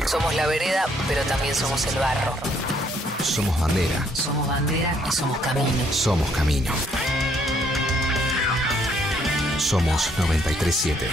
barro. Somos la vereda, pero también somos el barro. Somos bandera. Somos bandera y somos camino. Somos camino. Somos 937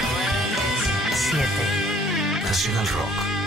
Siete. Nacional Rock.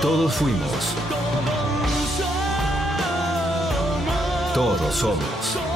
Todos fuimos. Todos somos.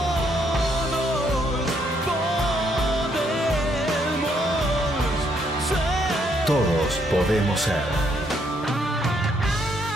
Todos podemos ser.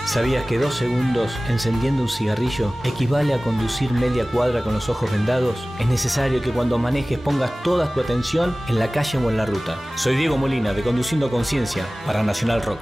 ¿Sabías que dos segundos encendiendo un cigarrillo equivale a conducir media cuadra con los ojos vendados? Es necesario que cuando manejes pongas toda tu atención en la calle o en la ruta. Soy Diego Molina de Conduciendo Conciencia para Nacional Rock.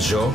Yo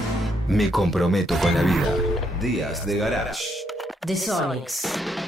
me comprometo con la vida. Días de Garage. The Sonics.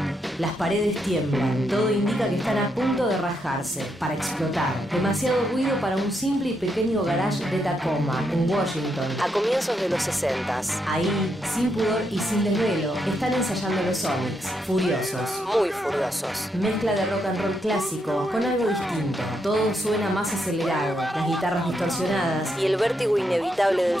Paredes tiemblan, todo indica que están a punto de rajarse, para explotar. Demasiado ruido para un simple y pequeño garage de Tacoma, en Washington, a comienzos de los 60. Ahí, sin pudor y sin desvelo, están ensayando los Sonics, furiosos, muy furiosos. Mezcla de rock and roll clásico con algo distinto. Todo suena más acelerado, las guitarras distorsionadas y el vértigo inevitable del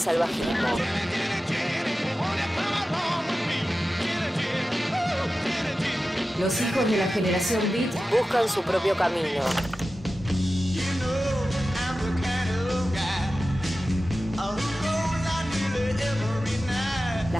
salvajismo. Los hijos de la generación Beat buscan su propio camino.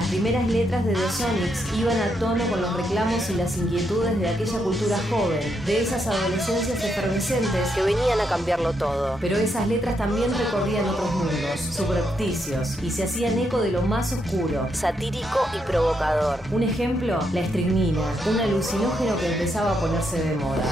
Primeras letras de The Sonics iban a tono con los reclamos y las inquietudes de aquella cultura joven, de esas adolescencias efervescentes que venían a cambiarlo todo. Pero esas letras también recorrían otros mundos, subrepticios, y se hacían eco de lo más oscuro, satírico y provocador. Un ejemplo, la estricnina, un alucinógeno que empezaba a ponerse de moda.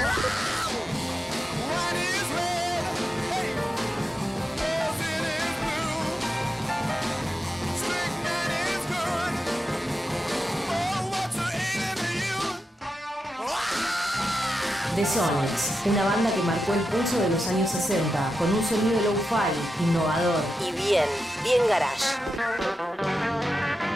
The Sonics, una banda que marcó el pulso de los años 60, con un sonido low-fi, innovador y bien, bien garage.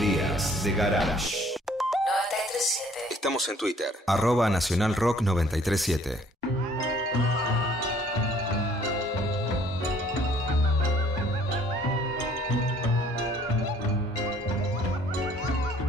Días de Garage. 937. Estamos en Twitter. Arroba Nacional Rock 937.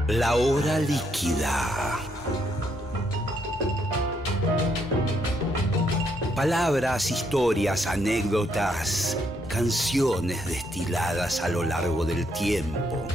La hora líquida. Palabras, historias, anécdotas, canciones destiladas a lo largo del tiempo.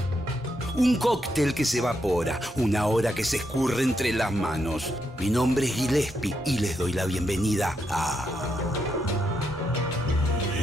Un cóctel que se evapora, una hora que se escurre entre las manos. Mi nombre es Gillespie y les doy la bienvenida a...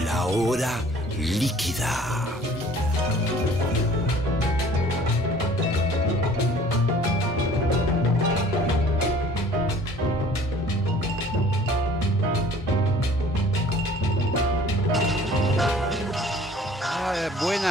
La hora líquida.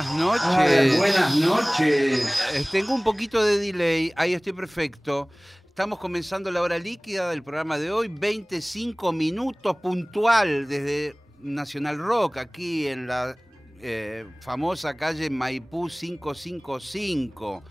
Buenas noches. buenas noches. Eh, Tengo un poquito de delay, ahí estoy perfecto. Estamos comenzando la hora líquida del programa de hoy, 25 minutos puntual desde Nacional Rock, aquí en la eh, famosa calle Maipú 555,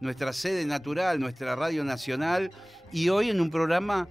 nuestra sede natural, nuestra radio nacional, y hoy en un programa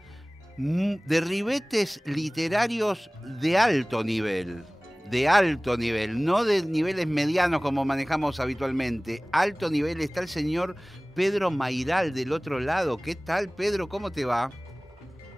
mm, de ribetes literarios de alto nivel de alto nivel, no de niveles medianos como manejamos habitualmente. Alto nivel está el señor Pedro Mairal del otro lado. ¿Qué tal, Pedro? ¿Cómo te va?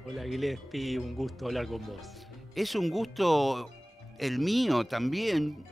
Hola Gillespie, un gusto hablar con vos. Es un gusto el mío también.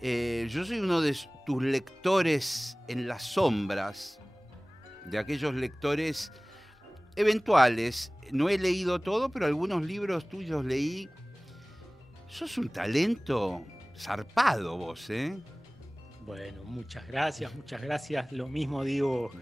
Eh, yo soy uno de tus lectores en las sombras, de aquellos lectores eventuales. No he leído todo, pero algunos libros tuyos leí. Sos un talento zarpado vos, ¿eh? Bueno, muchas gracias, muchas gracias. Lo mismo digo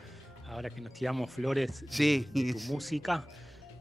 ahora que nos tiramos flores Sí. de tu música,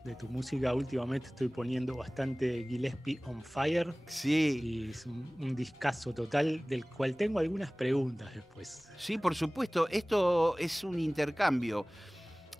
de tu música últimamente estoy poniendo bastante Gillespie on Fire Sí, y es un, un discazo total del cual tengo algunas preguntas después. sí, por supuesto. Esto es un intercambio.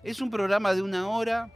Es un programa de una hora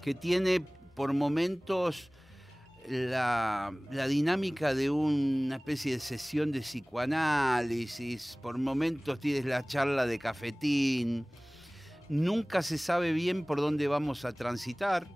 que tiene por momentos la, dinámica de una especie de sesión de psicoanálisis, por momentos tienes la charla de cafetín, nunca se sabe bien por dónde vamos a transitar.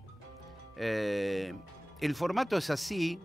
Eh, el formato es así.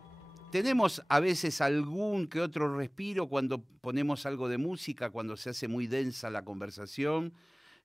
Tenemos a veces algún que otro respiro cuando ponemos algo de música, cuando se hace muy densa la conversación,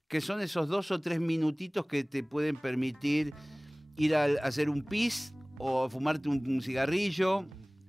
que son esos dos o tres minutitos que te pueden permitir ir a hacer un pis o a fumarte un, un cigarrillo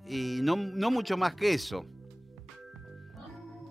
y no, no mucho más que eso.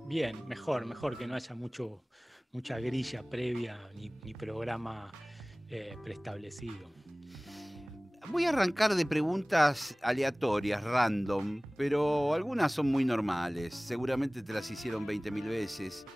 Bien, mejor, mejor que no haya mucho, mucha grilla previa ni, ni programa eh, preestablecido. Voy a arrancar de preguntas aleatorias, random, pero algunas son muy normales. Seguramente te las hicieron 20.000 veces.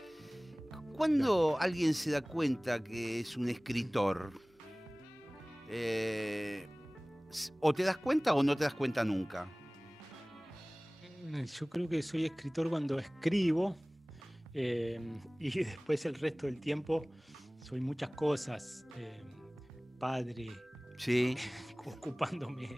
¿Cuándo alguien se da cuenta que es un escritor? Eh, o te das cuenta o no te das cuenta nunca. Mm, Yo creo que soy escritor cuando escribo eh, y después el resto del tiempo soy muchas cosas. eh, padre, Sí, ocupándome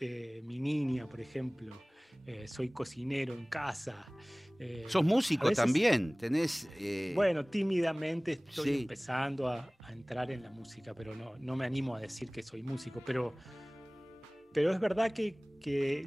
de mi niña, por ejemplo. eh, soy cocinero en casa. eh, sos músico veces- también. Tenés. eh, Bueno, tímidamente estoy Sí. empezando a, a entrar en la música, pero no, no me animo a decir que soy músico. Pero, pero es verdad que, que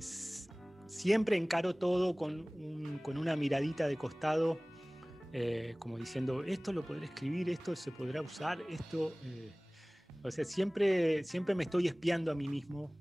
siempre encaro todo con, un- con una miradita de costado, eh, como diciendo, esto lo podré escribir, esto se podrá usar, esto... eh, o sea, siempre, siempre me estoy espiando a mí mismo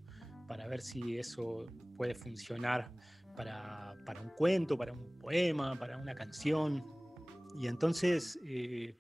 para ver si eso puede funcionar para, para un cuento, para un poema, para una canción. Y entonces, eh,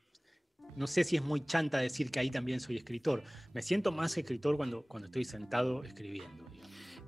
no sé si es muy chanta decir que ahí también soy escritor. Me siento más escritor cuando, cuando estoy sentado escribiendo.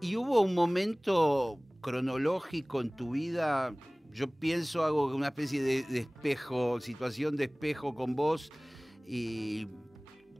¿Y hubo un momento cronológico en tu vida? Yo pienso, hago una especie de, espejo, situación de espejo con vos y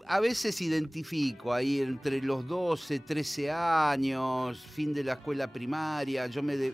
a veces identifico ahí entre los 12, 13 años, fin de la escuela primaria, yo me-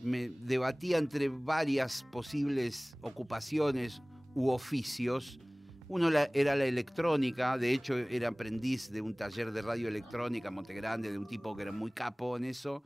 me debatía entre varias posibles ocupaciones u oficios. Uno era la electrónica, de hecho era aprendiz de un taller de radioelectrónica en Montegrande, de un tipo que era muy capo en eso.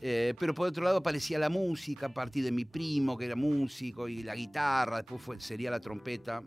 Eh, pero por otro lado aparecía la música a partir de mi primo, que era músico, y la guitarra, después sería la trompeta.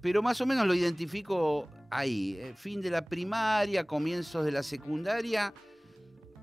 Pero más o menos lo identifico ahí, eh, fin de la primaria, comienzos de la secundaria,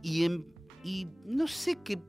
y, no sé qué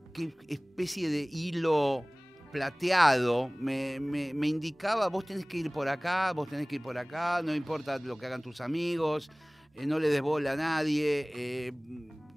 especie de hilo plateado me, me- indicaba, vos tenés que ir por acá, vos tenés que ir por acá, no importa lo que hagan tus amigos, eh, no le des bola a nadie, eh,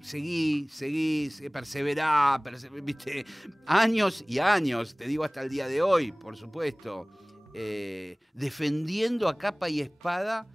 seguí, seguí, eh, perseverá, perse- viste, años y años, te digo hasta el día de hoy, por supuesto, eh, defendiendo a capa y espada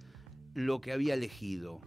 lo que había elegido.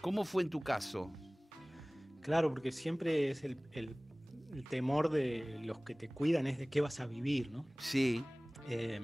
¿Cómo fue en tu caso? Claro, porque siempre es el- el temor de los que te cuidan, es de qué vas a vivir, ¿no? Sí, Eh,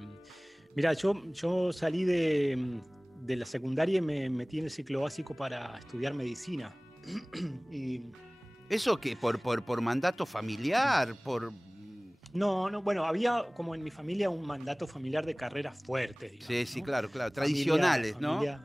mira, yo, yo salí de, de la secundaria y me metí en el ciclo básico para estudiar medicina. y ¿eso qué? ¿Por, por, por mandato familiar? ¿Por...? no, no, bueno, había como en mi familia un mandato familiar de carreras fuertes. digamos, Sí, sí, ¿no? claro, claro, Familia- tradicionales, ¿no? familia-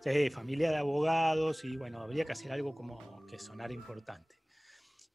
sí, familia de abogados y bueno, habría que hacer algo como que sonara importante.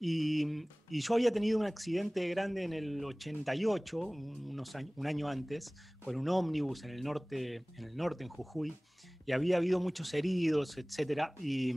Y, y yo había tenido un accidente grande en el 88, un- unos años, un año antes, con un ómnibus en el norte, en el norte, en Jujuy, y había habido muchos heridos, etcétera. Y,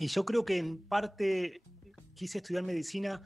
y yo creo que en parte quise estudiar medicina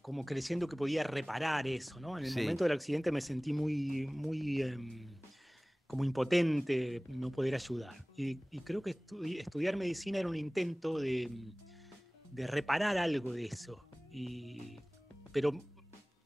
como creciendo que podía reparar eso, ¿no? En el Sí. momento del accidente me sentí muy, muy em, como impotente de no poder ayudar. Y, y creo que estudi- estudiar medicina era un intento de, de reparar algo de eso. Y, pero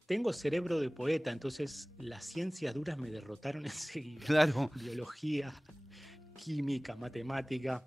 tengo cerebro de poeta, entonces las ciencias duras me derrotaron enseguida. Claro. Biología, química, matemática.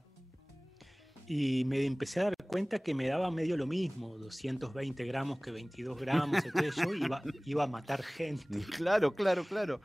Y me empecé a dar cuenta que me daba medio lo mismo, 220 gramos que 22 gramos, entonces yo iba, iba a matar gente. Claro, claro, claro.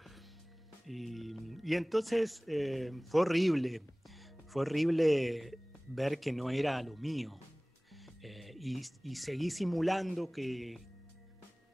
Y, entonces eh, fue horrible, fue horrible ver que no era lo mío. Y, y seguí simulando que,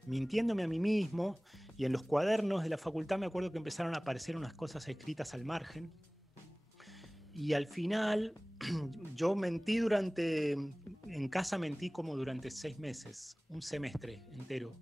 mintiéndome a mí mismo, y en los cuadernos de la facultad me acuerdo que empezaron a aparecer unas cosas escritas al margen. Y al final yo mentí durante, en casa mentí como durante seis meses, un semestre entero.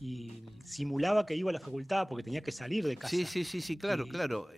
Y simulaba que iba a la facultad porque tenía que salir de casa. Sí, sí, sí, sí, claro, Y- claro.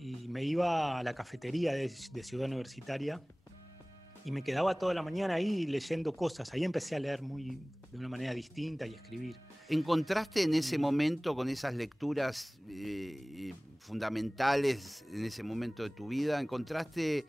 Y me iba a la cafetería de, de Ciudad Universitaria y me quedaba toda la mañana ahí leyendo cosas. Ahí empecé a leer muy, de una manera distinta y escribir. ¿Encontraste en ese Mm. momento, con esas lecturas eh, eh, fundamentales en ese momento de tu vida, encontraste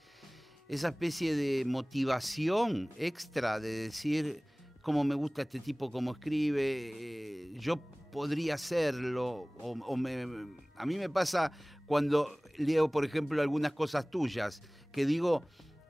esa especie de motivación extra de decir, cómo me gusta este tipo, cómo escribe, eh, yo podría hacerlo, o, o me- a mí me pasa cuando leo, por ejemplo, algunas cosas tuyas, que digo,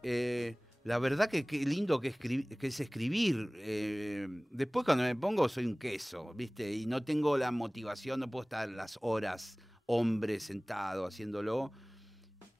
eh, la verdad que qué lindo que, que es escribir. eh, después cuando me pongo soy un queso, ¿viste? Y no tengo la motivación, no puedo estar las horas, hombre, sentado haciéndolo.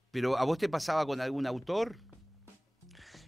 Pero ¿a vos te pasaba con algún autor?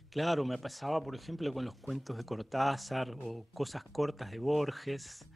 Claro, me pasaba, por ejemplo, con los cuentos de Cortázar o cosas cortas de Borges,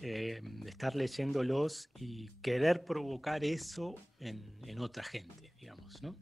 eh, estar leyéndolos y querer provocar eso en, en otra gente, digamos, ¿no?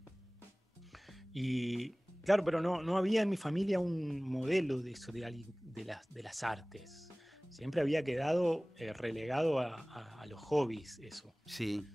Y claro, pero no, no había en mi familia un modelo de eso, de, de las, de las artes. Siempre había quedado eh, relegado a, a- a los hobbies eso. Sí.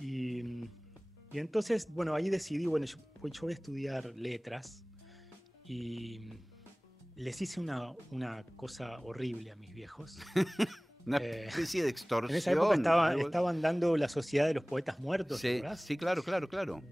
Y, y entonces, bueno, ahí decidí, bueno, yo, pues yo voy a estudiar letras y les hice una, una cosa horrible a mis viejos. Una Eh, especie de extorsión. En esa época estaba- estaban dando la Sociedad de los Poetas Muertos, ¿te Sí, sí, claro, claro, claro.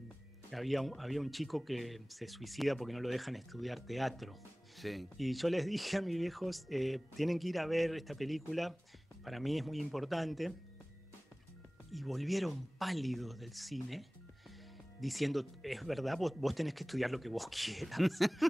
Había un, había un chico que se suicida porque no lo dejan estudiar teatro. Sí. Y yo les dije a mis viejos, eh, tienen que ir a ver esta película, para mí es muy importante. Y volvieron pálidos del cine, diciendo, es verdad, vos, vos tenés que estudiar lo que vos quieras.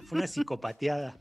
Fue una psicopateada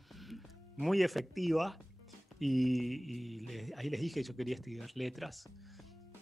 muy efectiva. Y, y ahí les dije que yo quería estudiar letras.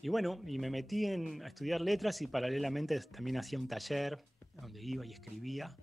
Y bueno, y me metí en, a estudiar letras y paralelamente también hacía un taller donde iba y escribía.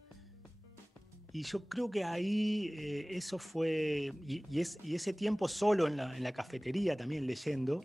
Y yo creo que ahí eh, eso fue, y, y es- y ese tiempo solo en la, en la cafetería también leyendo,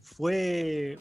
fue,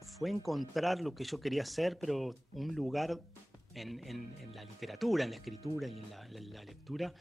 fue encontrar lo que yo quería hacer, pero un lugar en, en- en la literatura, en la escritura y en la, en la lectura,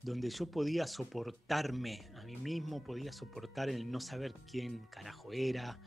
donde yo podía soportarme a mí mismo, podía soportar el no saber quién carajo era,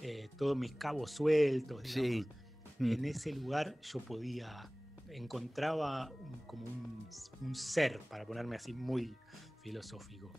eh, todos mis cabos sueltos. Sí. digamos. Mm. En ese lugar yo podía, encontraba como un, un ser, para ponerme así muy filosófico,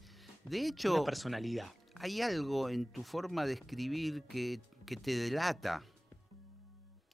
De una hecho, personalidad. hay algo en tu forma de escribir que, que te delata,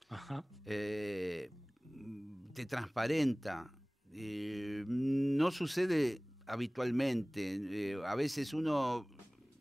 Ajá. eh, te transparenta. Eh, no sucede habitualmente. eh, a veces uno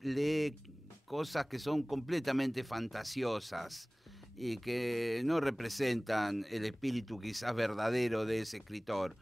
lee cosas que son completamente fantasiosas y que no representan el espíritu quizás verdadero de ese escritor,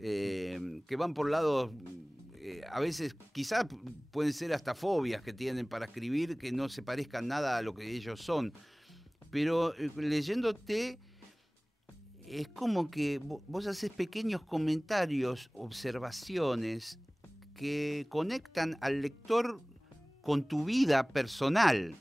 eh, que van por lados, eh, a veces quizás pueden ser hasta fobias que tienen para escribir que no se parezcan nada a lo que ellos son. Pero eh, leyéndote, es como que vo- vos haces pequeños comentarios, observaciones que conectan al lector con tu vida personal,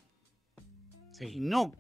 Sí, no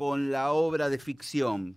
con la obra de ficción,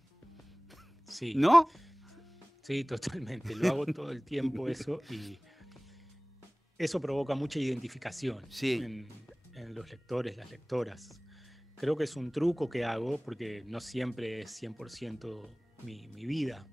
sí. ¿no? Sí, totalmente. Lo hago todo el tiempo eso y eso provoca mucha identificación Sí. en, en los lectores, las lectoras. Creo que es un truco que hago porque no siempre es 100% mi, mi vida.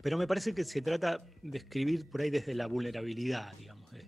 Pero me parece que se trata de escribir por ahí desde la vulnerabilidad, digamos. de-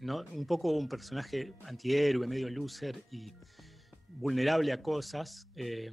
¿no? Un poco un personaje antihéroe, medio loser y vulnerable a cosas, eh,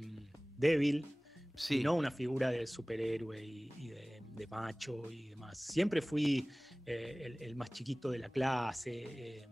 débil, Sí. no una figura de superhéroe y, y de, de macho y demás. Siempre fui eh, el, el más chiquito de la clase, eh,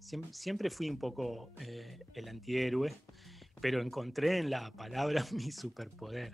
siem- siempre fui un poco eh, el antihéroe, pero encontré en la palabra mi superpoder,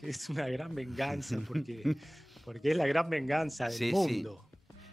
que es una gran venganza, porque, porque es la gran venganza del Sí, sí. mundo.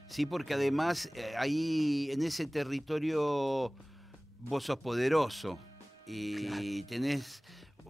Sí, porque además eh, ahí en ese territorio vos sos poderoso y tenés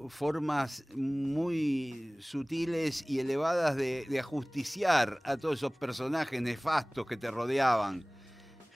formas muy sutiles y elevadas de, de ajusticiar a todos esos personajes nefastos que te rodeaban.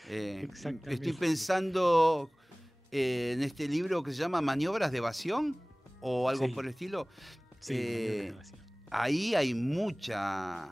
Eh, estoy pensando eh, en este libro que se llama Maniobras de Evasión o algo Sí. por el estilo. Sí, Eh, ahí hay mucha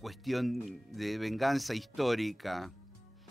cuestión de venganza histórica.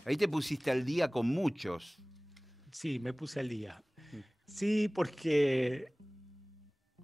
Ahí te pusiste al día con muchos. Sí, me puse al día. Sí, porque,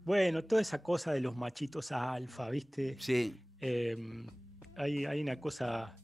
bueno, toda esa cosa de los machitos alfa, ¿viste? Sí, Em, hay, hay una cosa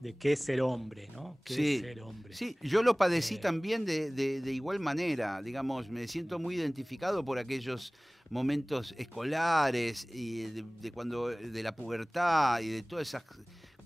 de qué es ser hombre, ¿no? ¿Qué Sí, es ser hombre? sí, yo lo padecí Eh. también de, de- de igual manera, digamos, me siento muy identificado por aquellos momentos escolares y de, de cuando de la pubertad y de todas esas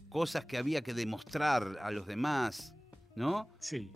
cosas que había que demostrar a los demás, ¿no? Sí,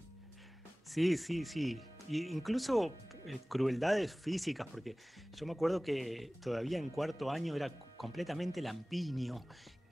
sí, sí, sí. Y incluso eh, crueldades físicas, porque yo me acuerdo que todavía en cuarto año era completamente lampiño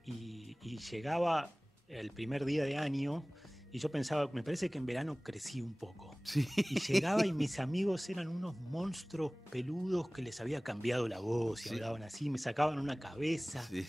y, y llegaba el primer día de año y yo pensaba, me parece que en verano crecí un poco. Sí. Y llegaba y mis amigos eran unos monstruos peludos que les había cambiado la voz y Sí. hablaban así, me sacaban una cabeza. Sí.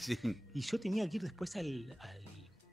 Y yo tenía que ir después al, al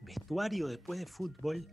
vestuario, después de fútbol,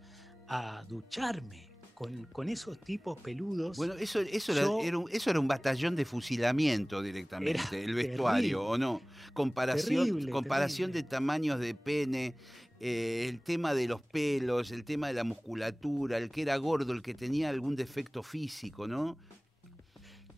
a ducharme con, con esos tipos peludos. Bueno, eso, eso, era, Yo- era un, eso era un batallón de fusilamiento directamente, el vestuario, terrible. ¿o no? Comparación, Terrible, comparación terrible. de tamaños de pene, eh, el tema de los pelos, el tema de la musculatura, el que era gordo, el que tenía algún defecto físico, ¿no?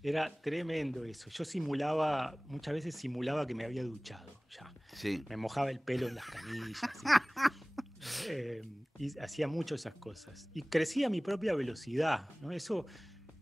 Era tremendo eso. Yo simulaba, muchas veces simulaba que me había duchado ya. Sí. Me mojaba el pelo en las canillas. eh, y hacía mucho esas cosas. Y crecía a mi propia velocidad. ¿no? Eso,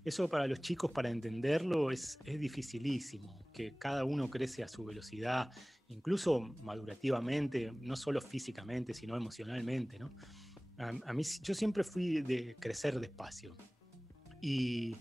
eso para los chicos, para entenderlo, es, es dificilísimo. Que cada uno crece a su velocidad, incluso madurativamente, no solo físicamente, sino emocionalmente. ¿no? A, a mí, yo siempre fui de crecer despacio. Y,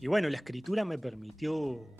y bueno, la escritura me permitió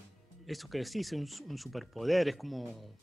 eso que decís, un, un superpoder, es como,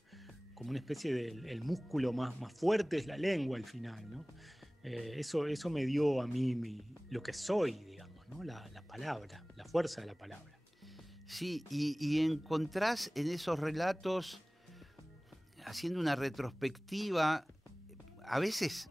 como una especie de el músculo más, más fuerte es la lengua al final, ¿no? Eh, eso, eso me dio a mí lo que soy, digamos. La, la palabra, la fuerza de la palabra. Sí, y, y encontrás en esos relatos, haciendo una retrospectiva, a veces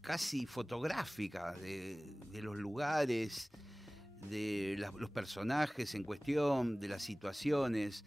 casi fotográfica, de, de los lugares, de los personajes en cuestión, de las situaciones.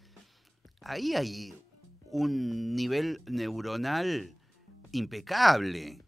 Ahí hay un nivel neuronal impecable.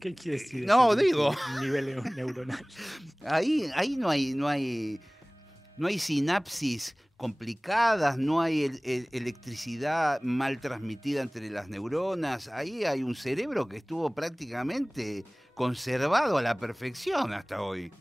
¿Qué quiere decir? Eh, no, digo. Nivel neu- neuronal. Ahí, ahí no hay, no hay, no hay sinapsis complicadas, no hay el- el- electricidad mal transmitida entre las neuronas. Ahí hay un cerebro que estuvo prácticamente conservado a la perfección hasta hoy.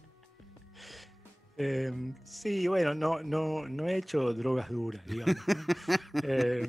Eh, sí, bueno, no, no, no he hecho drogas duras, digamos. Eh,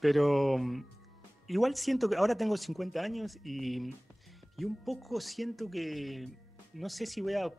pero igual siento que ahora tengo 50 años y, y un poco siento que no sé si voy a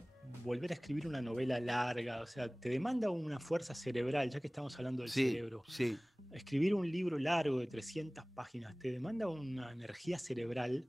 volver a escribir una novela larga, o sea, te demanda una fuerza cerebral, ya que estamos hablando del Sí, cerebro. sí. Escribir un libro largo de 300 páginas te demanda una energía cerebral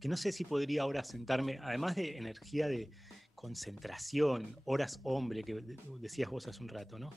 que no sé si podría ahora sentarme, además de energía de concentración, horas hombre, que de- decías vos hace un rato, ¿no?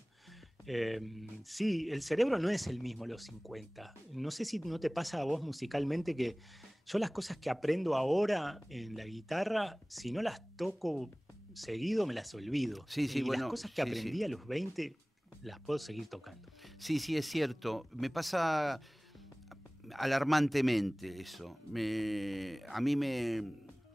Eh, sí, el cerebro no es el mismo a los 50. No sé si no te pasa a vos musicalmente que yo las cosas que aprendo ahora en la guitarra, si no las toco seguido, me las olvido. Sí, sí, y bueno, las cosas que sí, aprendí a los 20, las puedo seguir tocando. Sí, sí, es cierto. Me pasa alarmantemente eso. Me- a mí me...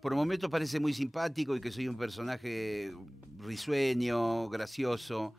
Por momentos parece muy simpático y que soy un personaje risueño, gracioso,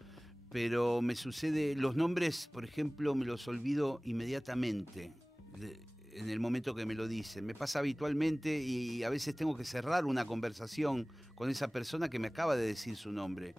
pero me sucede, los nombres, por ejemplo, me los olvido inmediatamente de- en el momento que me lo dicen. Me pasa habitualmente y a veces tengo que cerrar una conversación con esa persona que me acaba de decir su nombre.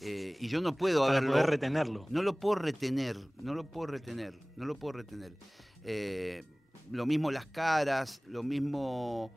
Eh, y yo no puedo Para haberlo... poder retenerlo. No lo puedo retener, no lo puedo retener, no lo puedo retener. Eh, lo mismo las caras, lo mismo...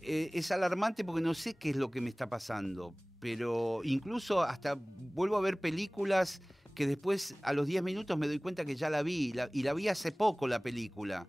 eh, es alarmante porque no sé qué es lo que me está pasando, pero incluso hasta vuelvo a ver películas que después a los 10 minutos me doy cuenta que ya la vi, la- y la vi hace poco la película,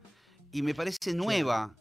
y me parece nueva.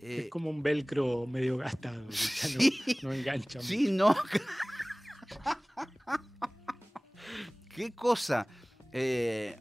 Eh, es como un velcro medio gastado, que ya no- sí, no, engancha. mucho. sí, no. qué cosa. Eh,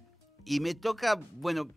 y me toca, bueno,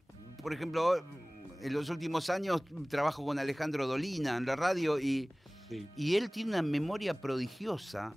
por ejemplo, en los últimos años trabajo con Alejandro Dolina en la radio y, Sí. y él tiene una memoria prodigiosa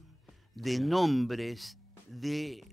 de nombres, de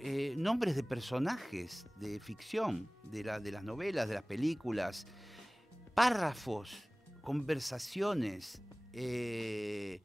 eh, nombres de personajes de ficción, de, la- de las novelas, de las películas, párrafos, conversaciones, eh,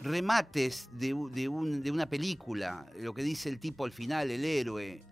remates de, de un- de una película, lo que dice el tipo al final, el héroe.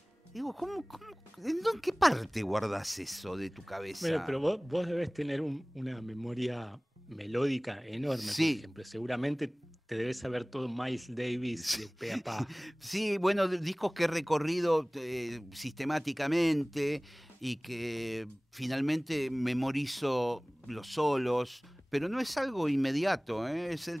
Digo, ¿cómo, cómo- en qué parte guardas eso de tu cabeza? Bueno, pero vos, vos debes tener un- una memoria melódica enorme, Sí. por ejemplo. Seguramente te debes saber todo Miles Davis de pe a pa. Sí, bueno, discos que he recorrido eh, sistemáticamente y que finalmente memorizo los solos, pero no es algo inmediato, ¿eh? es el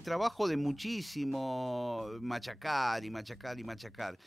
trabajo de muchísimo machacar y machacar y machacar.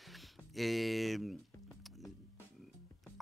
Eh,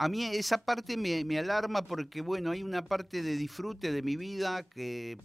a mí esa parte me, me alarma porque, bueno, hay una parte de disfrute de mi vida que,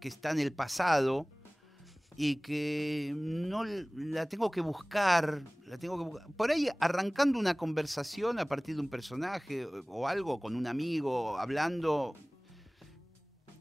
que está en el pasado y que no la tengo que buscar, la tengo que buscar. Por ahí arrancando una conversación a partir de un personaje o algo con un amigo, hablando,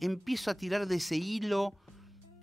empiezo a tirar de ese hilo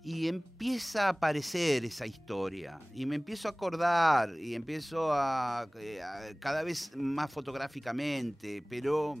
y empieza a aparecer esa historia. Y me empiezo a acordar y empiezo a, eh, a- cada vez más fotográficamente, pero,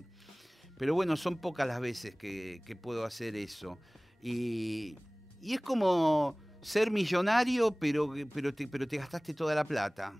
pero bueno, son pocas las veces que, que puedo hacer eso. Y, y es como ser millonario, pero, pero, te, pero te gastaste toda la plata.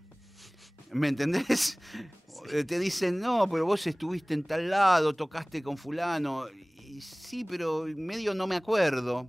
¿Me entendés? Eh, Te dicen, no, pero vos estuviste en tal lado, tocaste con fulano. Y sí, pero medio no me acuerdo.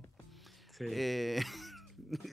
Sí. Eh,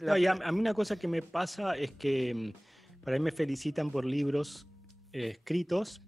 No, y a, a mí una cosa que me pasa es que mm, para mí me felicitan por libros eh, escritos,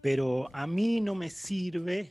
pero a mí no me sirve,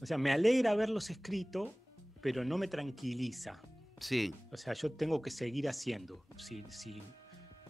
o sea, me alegra haberlos escrito, pero no me tranquiliza. sí, O sea, yo tengo que seguir haciendo. Si, si,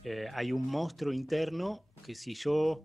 eh, hay un monstruo interno que si yo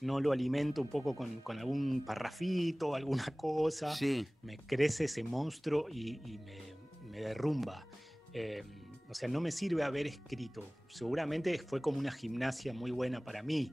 no lo alimento un poco con, con algún parrafito, alguna cosa, sí. me crece ese monstruo y, y me, me derrumba. Eh, o sea, no me sirve haber escrito. Seguramente fue como una gimnasia muy buena para mí,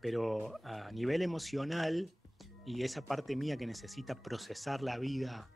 pero a nivel emocional y esa parte mía que necesita procesar la vida,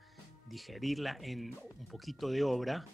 digerirla en un poquito de obra,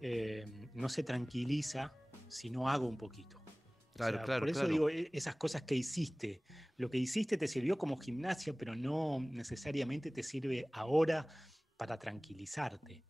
eh, no se tranquiliza si no hago un poquito. O Claro, sea, claro, Por eso claro. digo, e- esas cosas que hiciste, lo que hiciste te sirvió como gimnasia, pero no necesariamente te sirve ahora para tranquilizarte.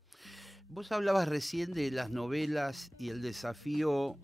Vos hablabas recién de las novelas y el desafío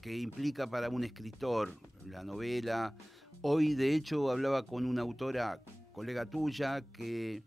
que implica para un escritor la novela. Hoy, de hecho, hablaba con una autora, colega tuya, que,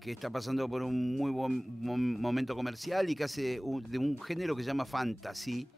que está pasando por un muy buen mom- momento comercial y que hace un- de un género que se llama fantasy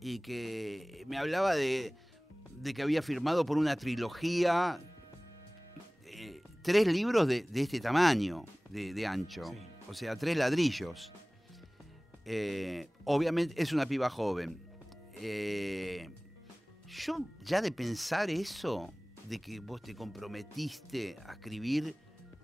y que me hablaba de, de que había firmado por una trilogía eh, tres libros de, de este tamaño, de, de ancho. Sí. O sea, tres ladrillos. Eh, obviamente es una piba joven. Eh, yo ya de pensar eso, de que vos te comprometiste a escribir,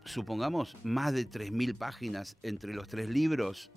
supongamos, más de 3.000 páginas entre los tres libros,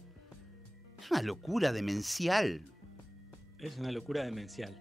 es una locura demencial. Es una locura demencial.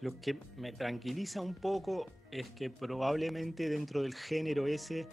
Lo que me tranquiliza un poco es que probablemente dentro del género ese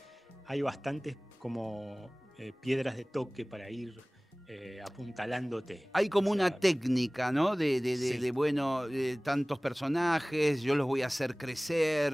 hay bastantes como eh, piedras de toque para ir eh, apuntalándote. Hay como una técnica, ¿no? De, de- de- Sí. de, bueno, de tantos personajes, yo los voy a hacer crecer,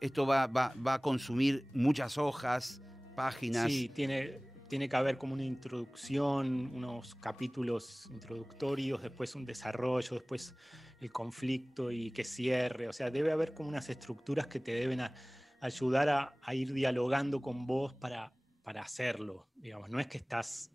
esto va, va- va a consumir muchas hojas, páginas. Sí, tiene, tiene que haber como una introducción, unos capítulos introductorios, después un desarrollo, después el conflicto y que cierre. O sea, debe haber como unas estructuras que te deben a- ayudar a, a ir dialogando con vos para, para hacerlo. Digamos, no es que estás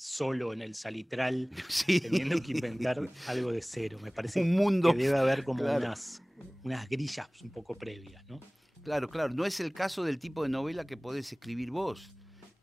solo en el salitral Sí. teniendo que inventar algo de cero. Me parece un mundo. que debe haber como claro. unas, unas grillas un poco previas, ¿no? Claro, claro. No es el caso del tipo de novela que podés escribir vos,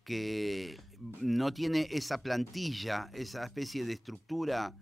que no tiene esa plantilla, esa especie de estructura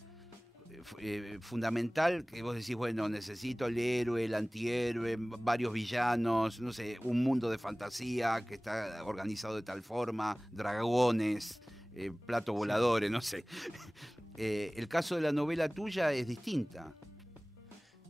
eh, eh, fundamental que vos decís, bueno, necesito el héroe, el antihéroe, varios villanos, no sé, un mundo de fantasía que está organizado de tal forma, dragones, eh, platos voladores, no sé. Eh, el caso de la novela tuya es distinta.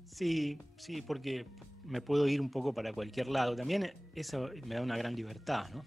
Sí, sí, porque me puedo ir un poco para cualquier lado. También eso me da una gran libertad, ¿no?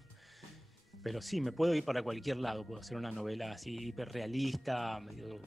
Pero sí, me puedo ir para cualquier lado. Puedo hacer una novela así hiperrealista, medio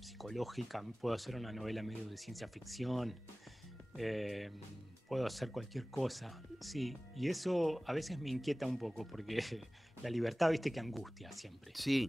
psicológica. Puedo hacer una novela medio de ciencia ficción. eh, puedo hacer cualquier cosa. Sí, y eso a veces me inquieta un poco porque la libertad, viste, que angustia siempre. Sí,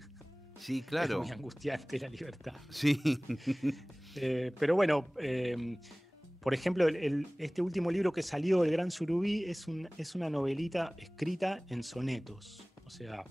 sí, claro. Es muy angustiante la libertad. Sí, Eh, pero bueno, eh, por ejemplo, el- el- este último libro que salió, El Gran Surubí, es, un- es una novelita escrita en sonetos. O sea,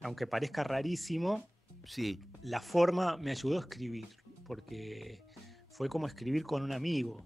aunque parezca rarísimo, sí. la forma me ayudó a escribir, porque fue como escribir con un amigo.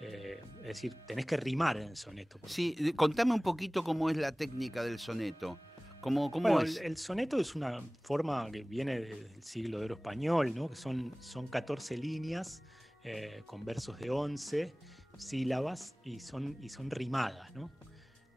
Eh, es decir, tenés que rimar en el soneto. Sí, contame un poquito cómo es la técnica del soneto. ¿Cómo, cómo Bueno, es? el, el soneto es una forma que viene del siglo de oro español, ¿no? que son, son 14 líneas eh, con versos de 11 sílabas y son, y son rimadas. ¿no?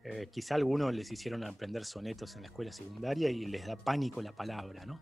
Eh, quizá algunos les hicieron aprender sonetos en la escuela secundaria y les da pánico la palabra. ¿no?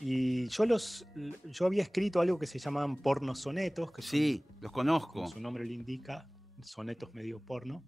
Y yo, los, yo había escrito algo que se llamaban pornosonetos, que son Sí, los conozco. como su nombre lo indica, sonetos medio porno.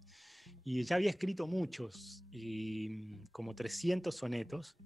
Y ya había escrito muchos, y mm, como 300 sonetos.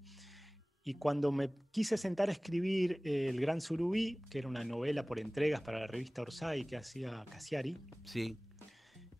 Y cuando me quise sentar a escribir eh, El Gran Surubí, que era una novela por entregas para la revista Orsay que hacía Cassiari, Sí,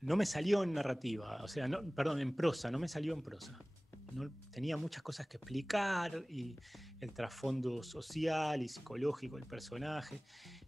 no me salió en narrativa, o sea, no, perdón, en prosa, no me salió en prosa. No, tenía muchas cosas que explicar y el trasfondo social y psicológico del personaje.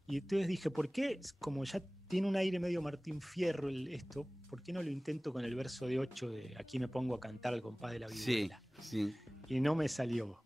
Y entonces dije, ¿por qué, como ya tiene un aire medio Martín Fierro el, esto, ¿por qué no lo intento con el verso de 8 de Aquí me pongo a cantar al compás de la sí, vihuela? sí. Y no me salió.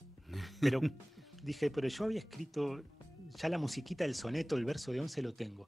Pero dije, pero yo había escrito ya la musiquita del soneto, el verso de 11 lo tengo.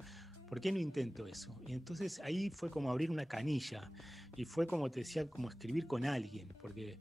¿Por qué no intento eso? Y entonces ahí fue como abrir una canilla. Y fue como te decía, como escribir con alguien, porque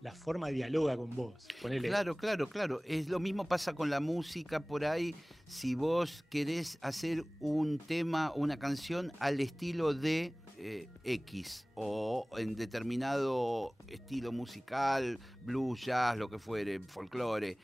la forma dialoga con vos. Ponele, Claro, claro, claro. Es lo mismo pasa con la música por ahí. Si vos querés hacer un tema, una canción al estilo de eh, X o en determinado estilo musical, blues, jazz, lo que fuere, folclore,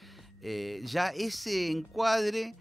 eh, ya ese encuadre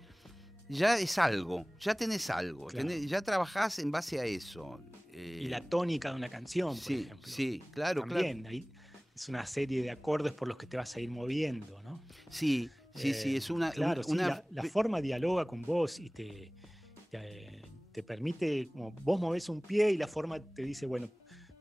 ya es algo, ya tenés algo, Claro. tenés- ya trabajás en base a eso. y Eh, la tónica de una canción, por sí, ejemplo. sí, claro, claro. También, ahí es una serie de acordes por los que te vas a ir moviendo, ¿no? Sí, sí, sí, Eh, es una... Claro, sí, una- la, la forma dialoga con vos y te, te, te permite, como vos movés un pie y la forma te dice, bueno,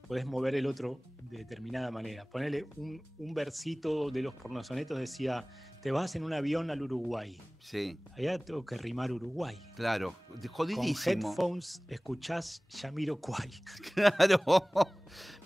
podés mover el otro de determinada manera. Ponele un, un versito de los pornosonetos decía, te vas en un avión al Uruguay. Sí, Allá tengo que rimar Uruguay. claro, de- Con jodidísimo. headphones escuchás Yamiro Kwai. Claro,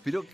pero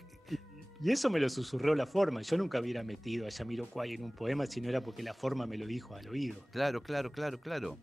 Y eso me lo susurró la forma. Yo nunca hubiera metido a Yamiro Kwai en un poema si no era porque la forma me lo dijo al oído. claro, claro, claro, claro.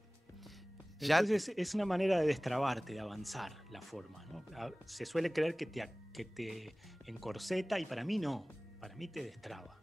Ya, Entonces es una manera de destrabarte, de avanzar la forma. ¿no? Se suele creer que te, que te encorseta y para mí no, para mí te destraba.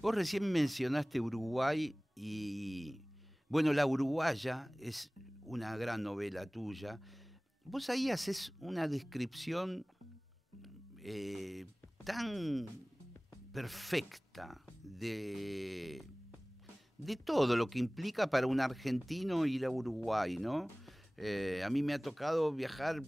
Vos recién mencionaste Uruguay y, bueno, La Uruguaya es una gran novela tuya. Vos ahí haces una descripción eh, tan perfecta de, de todo lo que implica para un argentino ir a Uruguay, ¿no? Eh, a mí me ha tocado viajar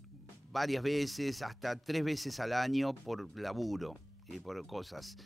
varias veces, hasta tres veces al año por laburo y por cosas.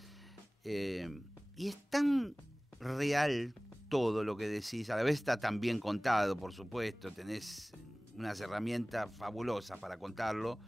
Eh, y es tan real todo lo que decís, a la vez está tan bien contado, por supuesto, tenés unas herramientas fabulosas para contarlo.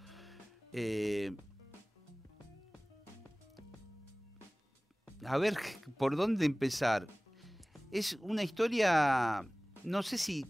Eh, a ver, ¿por dónde empezar? Es una historia, no sé si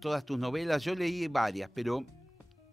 todas tus novelas, yo leí varias, pero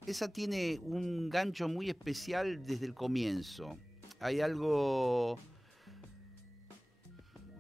esa tiene un gancho muy especial desde el comienzo. Hay algo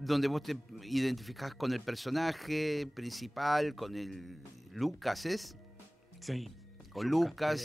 donde vos te identificás con el personaje principal, con el Lucas, ¿es? Sí. Con Lucas.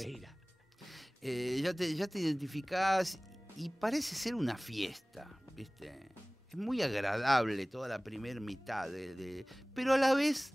Eh, ya, te, ya te identificás y parece ser una fiesta, ¿viste? Es muy agradable toda la primera mitad, de, de- pero a la vez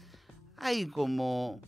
hay como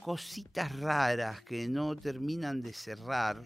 cositas raras que no terminan de cerrar,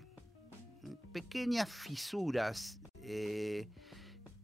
pequeñas fisuras eh,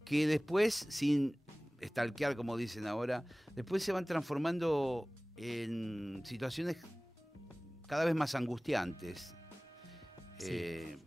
que después, sin stalkear como dicen ahora, después se van transformando en situaciones cada vez más angustiantes. Sí. Eh,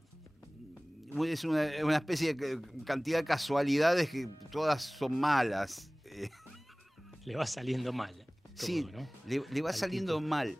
es una, una especie de ca- cantidad de casualidades que todas son malas. Eh, Le va saliendo mal. todo, sí, ¿no? le, le va Al saliendo tipo. mal.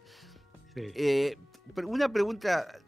Sí. Eh, pero una pregunta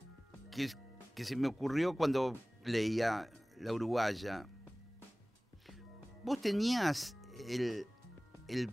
que, que se me ocurrió cuando leía La Uruguaya. Vos tenías el, el-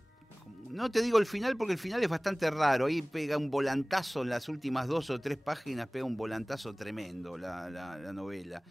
No te digo el final porque el final es bastante raro. Ahí pega un volantazo en las últimas dos o tres páginas, pega un volantazo tremendo la, la- la novela.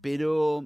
Pero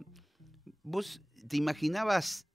vos te imaginabas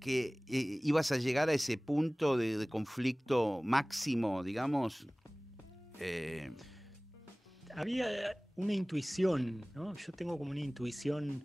que eh, ibas a llegar a ese punto de, de conflicto máximo, digamos. Eh, Había una intuición, ¿no? Yo tengo como una intuición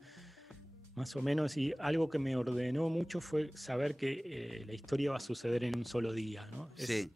más o menos y algo que me ordenó mucho fue saber que eh, la historia va a suceder en un solo día, ¿no? Es sí.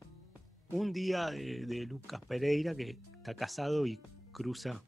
un día de, de Lucas Pereira que está casado y cruza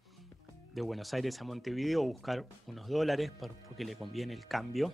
de Buenos Aires a Montevideo a buscar unos dólares por- porque le conviene el cambio,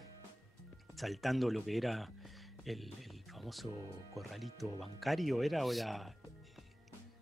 saltando lo que era el, el famoso corralito bancario, ¿era? ¿O era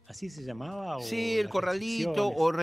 ¿Así se llamaba? o Sí, el corralito, o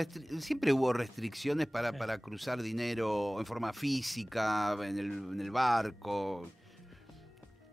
siempre hubo restricciones para, para cruzar dinero en forma física, en el, en el barco.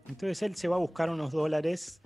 Entonces él se va a buscar unos dólares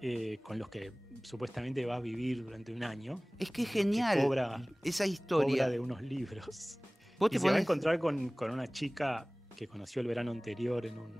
eh, con los que supuestamente va a vivir durante un año. Es que es que genial cobra- esa Cobra historia. de unos libros. Vos Y te se va a encontrar con, con una chica que conoció el verano anterior en un,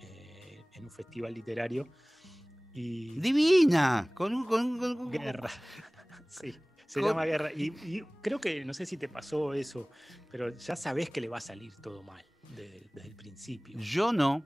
eh, en un festival literario. Y Divina, con un... con con Guerra. sí, se Con- llama Guerra. Y, y creo que, no sé si te pasó eso, pero ya sabés que le va a salir todo mal desde, desde el principio. Yo no,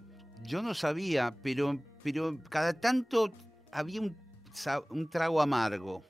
yo no sabía, pero, pero cada tanto había un, un trago amargo.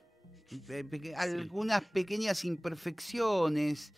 Algunas pequeñas imperfecciones,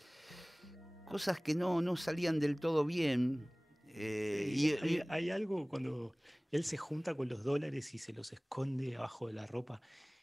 cosas que no, no salían del todo bien. eh, Sí, y- hay, y- hay algo cuando él se junta con los dólares y se los esconde abajo de la ropa,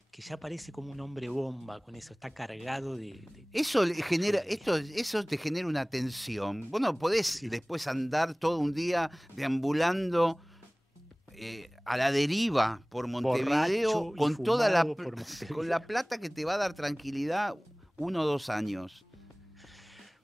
que ya parece como un hombre bomba con eso, está cargado de... de- Eso le genera, esto, eso te genera una tensión. Vos no podés Sí. después andar todo un día deambulando eh, a la deriva por Montevideo con toda la, con la plata que te va a dar tranquilidad uno o dos años.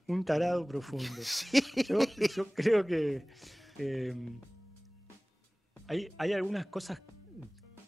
un tarado profundo. Sí. Yo, yo creo que eh, hay, hay algunas cosas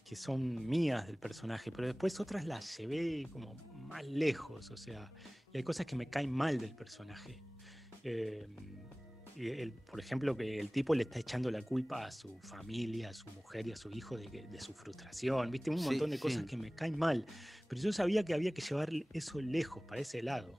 que son mías del personaje, pero después otras las llevé como más lejos, o sea, y hay cosas que me caen mal del personaje. Eh, y el- por ejemplo, que el tipo le está echando la culpa a su familia, a su mujer y a su hijo de, su frustración, ¿viste? Un Sí, montón de sí. cosas que me caen mal. Pero yo sabía que había que llevar eso lejos, para ese lado.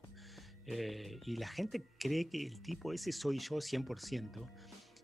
Eh, y la gente cree que el tipo ese soy yo 100%.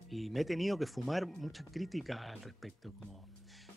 Y me he tenido que fumar mucha crítica al respecto. Como...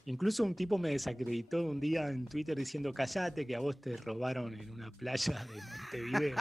Incluso un tipo me desacreditó un día en Twitter diciendo, callate que a vos te robaron en una playa de Montevideo.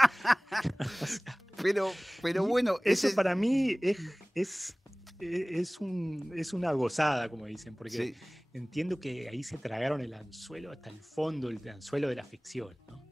O sea, Pero, pero bueno, eso ese- para mí es, es, es, un- es una gozada, como dicen, porque sí. entiendo que ahí se tragaron el anzuelo hasta el fondo, el anzuelo de la ficción. ¿no?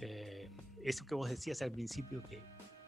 Eh, eso que vos decías al principio, que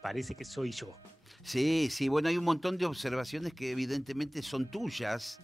parece que soy yo. Sí, sí, bueno, hay un montón de observaciones que evidentemente son tuyas,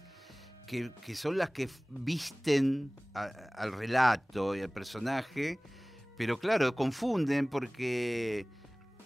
que, que son las que visten a- al relato y al personaje, pero claro, confunden porque,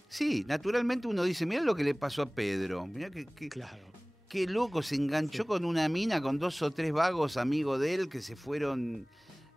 sí, naturalmente uno dice, mira lo que le pasó a Pedro, mira que, que- Claro. qué loco, se enganchó Sí. con una mina, con dos o tres vagos amigos de él que se fueron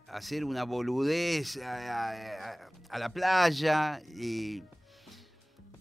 a hacer una boludez a- a la playa y,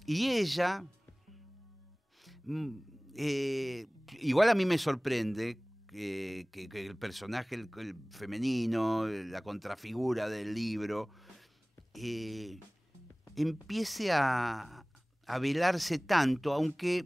y ella, mm, eh, igual a mí me sorprende que, que- que el personaje el, el femenino, la contrafigura del libro, eh, empiece a, a velarse tanto, aunque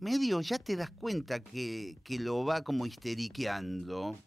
medio ya te das cuenta que, que lo va como histeriqueando.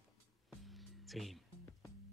Sí.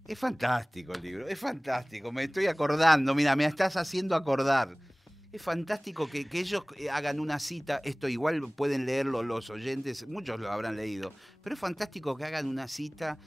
Es fantástico el libro, es fantástico, me estoy acordando, mira, me estás haciendo acordar. Es fantástico que, que ellos eh, hagan una cita, esto igual pueden leerlo los oyentes, muchos lo habrán leído, pero es fantástico que hagan una cita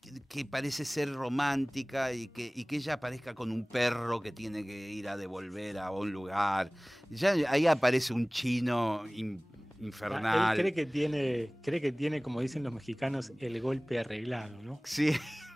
que, que parece ser romántica y que, y que ella aparezca con un perro que tiene que ir a devolver a un lugar. Ya ahí aparece un chino im- infernal. Él cree que tiene, cree que tiene, como dicen los mexicanos, el golpe arreglado, ¿no? Sí,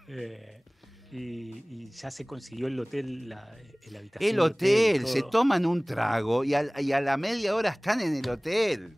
Eh, y, y ya se consiguió el hotel, la, la habitación. el de hotel, se toman un trago y, al- y a la media hora están en el hotel.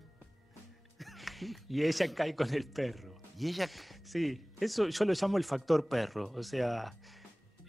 Y ella cae con el perro. Y ella, Sí, eso yo lo llamo el factor perro. O sea,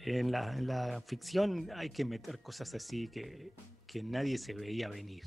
en la, en la ficción hay que meter cosas así que, que nadie se veía venir.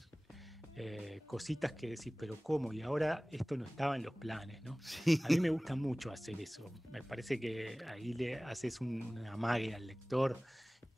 Eh, cositas que decís, pero ¿cómo? Y ahora esto no estaba en los planes, ¿no? sí, A mí me gusta mucho hacer eso. Me parece que ahí le haces un, una amague al lector.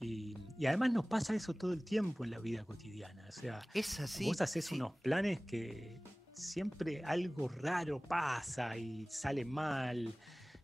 Y, y además nos pasa eso todo el tiempo en la vida cotidiana. O sea, es así. vos haces sí. unos planes que siempre algo raro pasa y sale mal.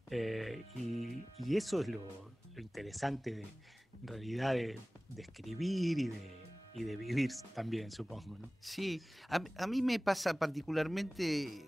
eh, y, y eso es lo, lo interesante de, en realidad de, de escribir y de, y de vivir también, supongo. ¿no? Sí, a, a mí me pasa particularmente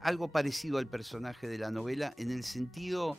algo parecido al personaje de la novela en el sentido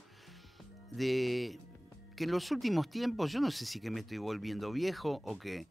de que en los últimos tiempos, yo no sé si que me estoy volviendo viejo o que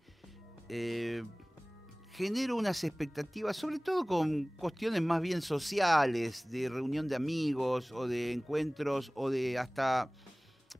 genero unas expectativas, sobre todo con cuestiones más bien sociales, de reunión de amigos o de encuentros o de hasta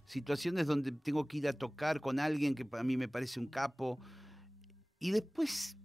situaciones donde tengo que ir a tocar con alguien que para mí me parece un capo. Y después,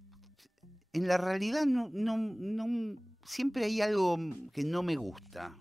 en la realidad, no, no, no- siempre hay algo que no me gusta.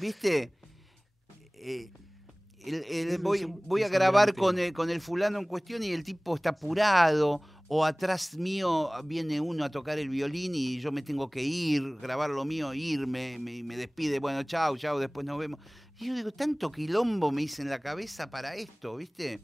¿Viste? Eh, el- el- voy, a grabar con el, con el fulano en cuestión y el tipo está apurado, o atrás mío viene uno a tocar el violín y yo me tengo que ir, grabar lo mío, irme, me, me despide, bueno, chao, chao, después nos vemos. Y yo digo, tanto quilombo me hice en la cabeza para esto, ¿viste?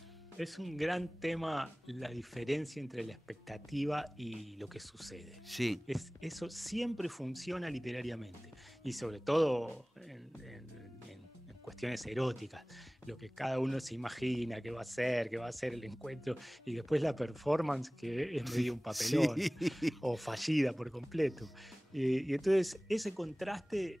Es un gran tema la diferencia entre la expectativa y lo que sucede. Sí, Es, eso siempre funciona literariamente y sobre todo en, en- en- en cuestiones eróticas, lo que cada uno se imagina que va a ser, que va a ser el encuentro y después la performance que es medio un papelón sí. o fallida por completo. Y, y entonces ese contraste,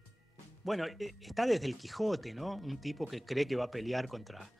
bueno, e- está desde el Quijote, ¿no? Un tipo que cree que va a pelear contra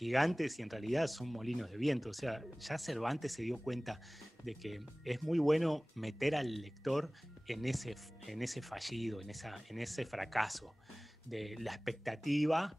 gigantes y en realidad son molinos de viento. O sea, ya Cervantes se dio cuenta de que es muy bueno meter al lector en ese, en ese fallido, en, esa, en ese fracaso de la expectativa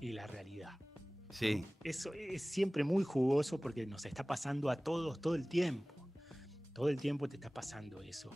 y la realidad. Sí, Eso es siempre muy jugoso porque nos está pasando a todos todo el tiempo. Todo el tiempo te está pasando eso.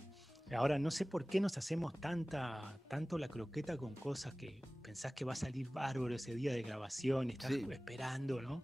Ahora, no sé por qué nos hacemos tanta, tanto la croqueta con cosas que pensás que va a salir bárbaro ese día de grabación, estás Sí. esperando, ¿no?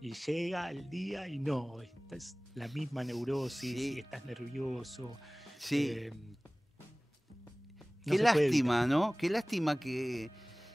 Y llega el día y no, es la misma neurosis, Sí. y estás nervioso. sí. eh, no Qué lástima, ¿no? Qué lástima que,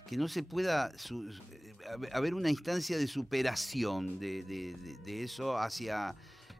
que no se pueda su- eh, hab- haber una instancia de superación de, de- de- de eso hacia,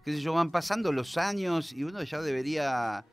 qué sé yo, van pasando los años y uno ya debería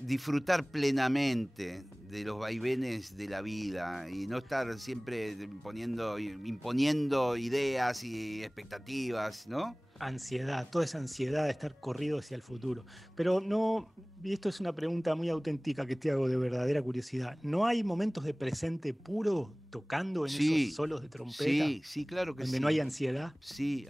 disfrutar plenamente de los vaivenes de la vida y no estar siempre poniendo, imponiendo ideas y expectativas, ¿no? ansiedad, toda esa ansiedad de estar corrido hacia el futuro. Pero no, y esto es una pregunta muy auténtica que te hago de verdadera curiosidad. ¿No hay momentos de presente puro tocando en Sí, esos solos de trompeta Sí, sí, claro que donde sí. no hay ansiedad? Sí,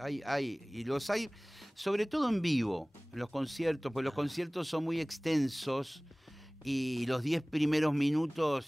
hay, hay. Y los hay, sobre todo en vivo, en los conciertos, pues los conciertos son muy extensos y los 10 primeros minutos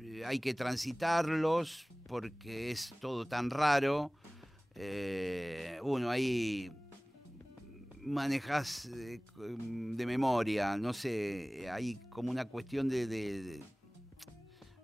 eh, hay que transitarlos porque es todo tan raro. Eh, uno ahí manejas eh, de memoria, no sé, hay como una cuestión de, de-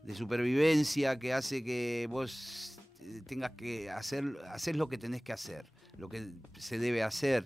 de- supervivencia que hace que vos eh, tengas que hacer, hacer lo que tenés que hacer, lo que se debe hacer.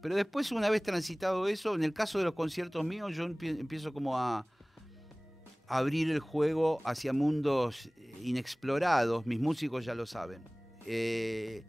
Pero después, una vez transitado eso, en el caso de los conciertos míos, yo empie- empiezo como a, a abrir el juego hacia mundos inexplorados, mis músicos ya lo saben. Eh,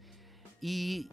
y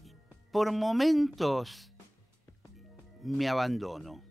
por momentos me abandono.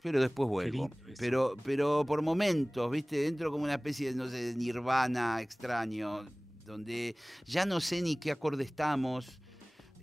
Pero después vuelvo. Pero, pero por momentos, ¿viste? Entro como una especie de, no sé, de nirvana extraño, donde ya no sé ni qué acorde estamos.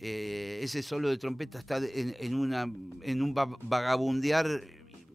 Eh, ese solo de trompeta está en, en una, en un va- vagabundear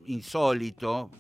insólito,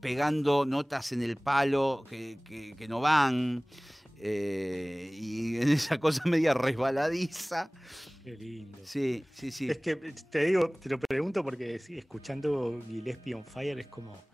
pegando notas en el palo que, que- que no van, eh, y en esa cosa media resbaladiza. Qué lindo. Sí, sí, sí. Es que te digo, te lo pregunto porque escuchando Gillespie on Fire es como.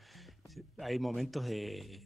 Hay momentos de.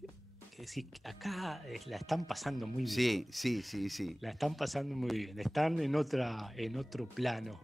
Que decís, acá la están pasando muy bien. Sí, sí, sí, sí. La están pasando muy bien. Están en otra, en otro plano.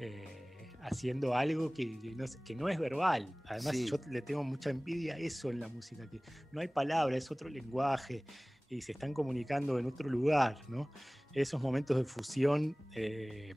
eh, haciendo algo que no, que no es verbal. Además, Sí. yo le tengo mucha envidia a eso en la música, que no hay palabra, es otro lenguaje y se están comunicando en otro lugar, ¿no? Esos momentos de fusión eh,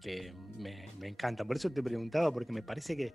que me, me encantan. Por eso te preguntaba, porque me parece que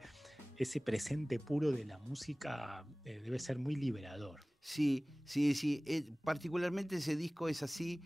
ese presente puro de la música eh, debe ser muy liberador. Sí, sí, sí. eh, particularmente ese disco es así.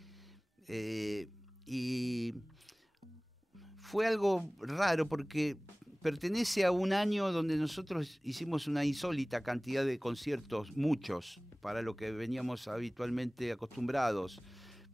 eh, y fue algo raro porque pertenece a un año donde nosotros hicimos una insólita cantidad de conciertos, muchos, para lo que veníamos habitualmente acostumbrados.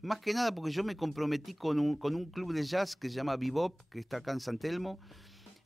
Más que nada porque yo me comprometí con un, con un club de jazz que se llama Bebop, que está acá en San Telmo.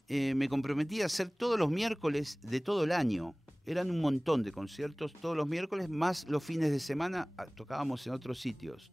Eh, me comprometí a hacer todos los miércoles de todo el año. Eran un montón de conciertos todos los miércoles, más los fines de semana ah, tocábamos en otros sitios.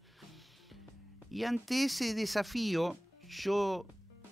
Y ante ese desafío, yo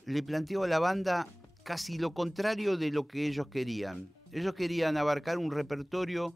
le planteo a la banda casi lo contrario de lo que ellos querían. Ellos querían abarcar un repertorio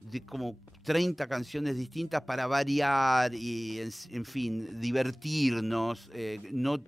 de como 30 canciones distintas para variar y, en, fin, divertirnos. eh, no,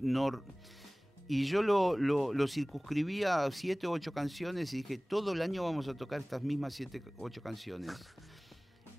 y yo lo, lo, lo circunscribía a 7 o 8 canciones y dije, todo el año vamos a tocar estas mismas 7 o 8 canciones.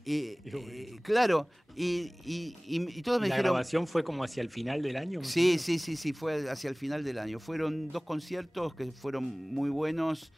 Eh, eh, claro, y, y- y- y todos me la dijeron... grabación fue como hacia el final del año. Sí, sí, sí, sí, fue hacia el final del año. Fueron dos conciertos que fueron muy buenos.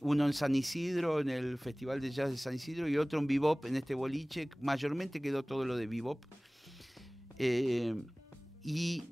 Uno en San Isidro, en el Festival de Jazz de San Isidro, y otro en Bebop, en este boliche. Mayormente quedó todo lo de Bebop. Eh, y,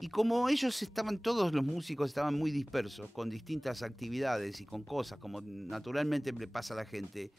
y como ellos estaban, todos los músicos estaban muy dispersos, con distintas actividades y con cosas, como naturalmente le pasa a la gente,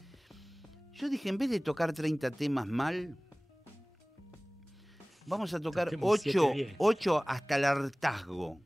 yo dije, en vez de tocar 30 temas mal, vamos a tocar Toquemos 8, siete bien. 8 hasta el hartazgo.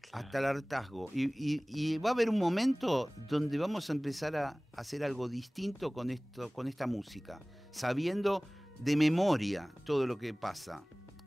Claro. Hasta el hartazgo. Y, y- y va a haber un momento donde vamos a empezar a hacer algo distinto con, esto, con esta música, sabiendo de memoria todo lo que pasa.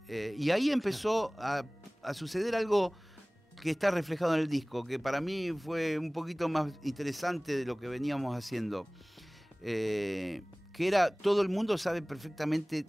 Eh, y ahí empezó a, a suceder algo que está reflejado en el disco, que para mí fue un poquito más interesante de lo que veníamos haciendo. Eh, que era, todo el mundo sabe perfectamente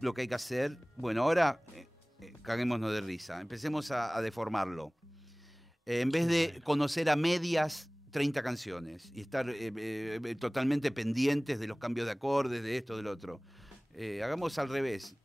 lo que hay que hacer. Bueno, ahora eh, eh, caguémonos de risa, empecemos a, a deformarlo. Eh, en vez de conocer a medias 30 canciones y estar totalmente pendientes de los cambios de acordes, de esto, del otro. Hagamos al revés.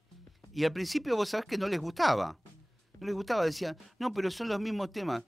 Y al principio vos sabés que no les gustaba. No les gustaba, decían, no, pero son los mismos temas.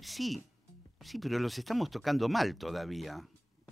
Sí, sí, pero los estamos tocando mal todavía.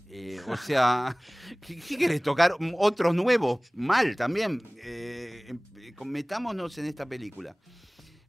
Eh, o sea, ¿qué, qué querés tocar? Otros nuevos, mal también. Eh, em- eh, metámonos en esta película.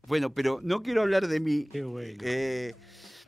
Bueno, pero no quiero hablar de mí. Qué bueno. Eh,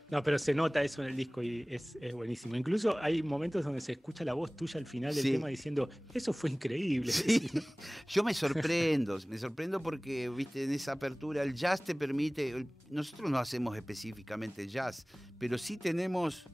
No, pero se nota eso en el disco y es, es buenísimo. Incluso hay momentos donde se escucha la voz tuya al final del Sí. tema diciendo, eso fue increíble. Sí, yo me sorprendo, me sorprendo porque, viste, en esa apertura el jazz te permite, el- nosotros no hacemos específicamente jazz, pero sí tenemos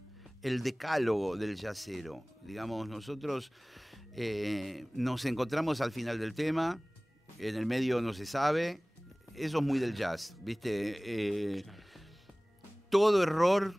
el decálogo del jazzero. Digamos, nosotros eh, nos encontramos al final del tema, en el medio no se sabe, eso es muy del jazz, viste. Eh, todo error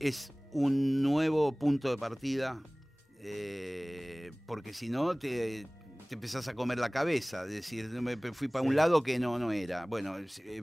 es un nuevo punto de partida, eh, porque si no te, te empezás a comer la cabeza, es decir, me fui para un lado que no, no era. Bueno, eh,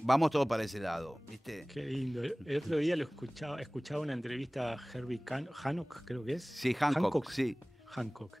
vamos todos para ese lado, ¿viste? Qué lindo. El otro día lo escuchaba, escuchaba una entrevista a Herbie Can- Hancock, creo que es. Sí, Hancock, Hancock. sí. Hancock,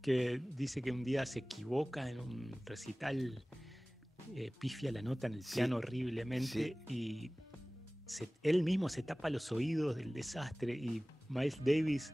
que dice que un día se equivoca en un recital, eh, pifia la nota en el Sí, piano horriblemente y se- él mismo se tapa los oídos del desastre y Miles Davis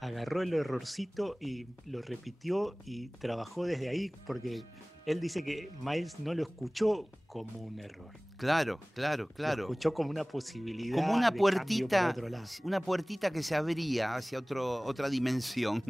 agarró el errorcito y lo repitió y trabajó desde ahí porque él dice que Miles no lo escuchó como un error. Claro, claro, Lo claro. escuchó como una posibilidad. Como una de puertita, otro lado. una puertita que se abría hacia otro, otra dimensión.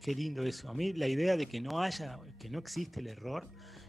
Qué lindo eso. A mí la idea de que no haya, que no existe el error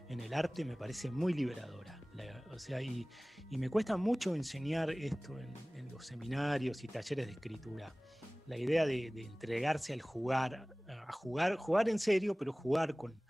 en el arte me parece muy liberadora. La- o sea, y, y me cuesta mucho enseñar esto en, en los seminarios y talleres de escritura. La idea de, de entregarse al jugar, a jugar, jugar en serio, pero jugar con,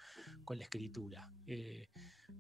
con la escritura. Eh,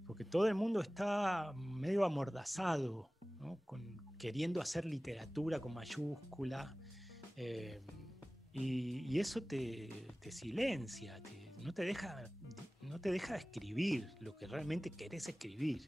porque todo el mundo está medio amordazado, ¿no? Con- queriendo hacer literatura con mayúscula. eh, y, y eso te, te silencia, te- no, te deja, no te deja escribir lo que realmente querés escribir.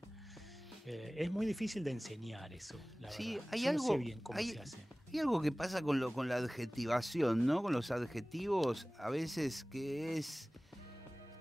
Eh, es muy difícil de enseñar eso, la Sí, verdad. hay Yo no sé algo- bien cómo hay- se hace. Hay algo que pasa con, lo, con la adjetivación, ¿no? Con los adjetivos, a veces que es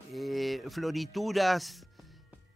eh, florituras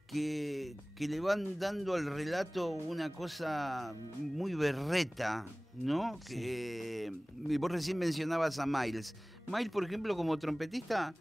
que, que le van dando al relato una cosa muy berreta, ¿no? Sí. Que y vos recién mencionabas a Miles. Miles, por ejemplo, como trompetista,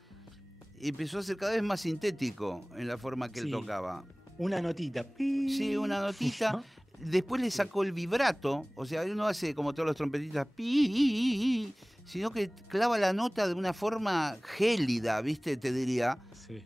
empezó a ser cada vez más sintético en la forma que él tocaba. Una notita. Sí, una notita. ¿no? Después le sacó el vibrato, o sea, él no hace como todos los trompetistas, pi, sino que clava la nota de una forma gélida, ¿viste? Te diría. Sí.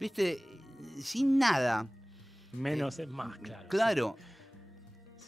¿Viste? Sin nada. Menos es más, claro. Claro.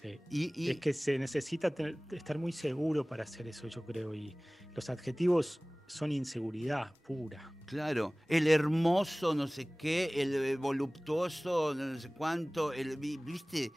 Sí. Y, y- Es que se necesita tener- estar muy seguro para hacer eso, yo creo. Y los adjetivos son inseguridad pura. Claro, el hermoso, no sé qué, el eh, voluptuoso, no sé cuánto, el, vi- ¿viste?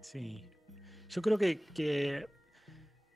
Sí. Yo creo que, que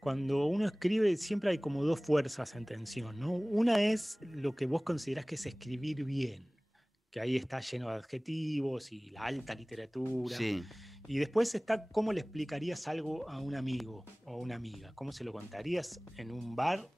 cuando uno escribe siempre hay como dos fuerzas en tensión, ¿no? Una es lo que vos considerás que es escribir bien, que ahí está lleno de adjetivos y la alta literatura. Sí. Y después está cómo le explicarías algo a un amigo o a una amiga, cómo se lo contarías en un bar.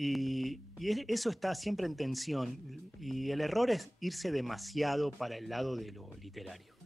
Y, y es- eso está siempre en tensión. Y el error es irse demasiado para el lado de lo literario.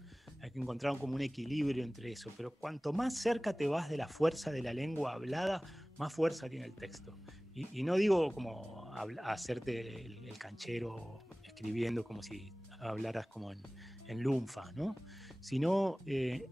Hay que encontrar como un equilibrio entre eso. Pero cuanto más cerca te vas de la fuerza de la lengua hablada, más fuerza tiene el texto. Y, y no digo como hacerte el, el canchero escribiendo como si hablaras como en, en lunfa, ¿no? Sino eh,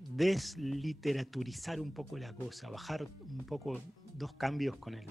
desliteraturizar un poco la cosa, bajar un poco dos cambios con, el,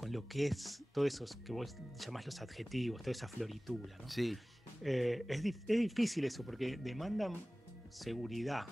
con lo que es todos esos que vos llamás los adjetivos, toda esa floritura, ¿no? Sí. Eh, es, es difícil eso porque demandan seguridad.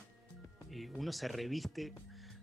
Eh, uno se reviste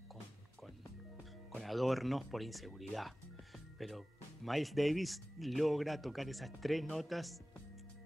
con, con- con adornos por inseguridad. Pero Miles Davis logra tocar esas tres notas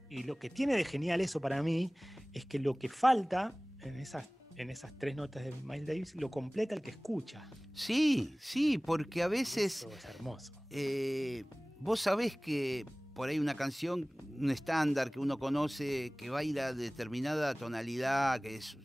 y lo que tiene de genial eso para mí es que lo que falta en esas, en esas tres notas de Miles Davis lo completa el que escucha. Sí, sí, porque a veces... Eso es hermoso. eh, vos sabés que por ahí una canción, un estándar que uno conoce, que baila a determinada tonalidad, que es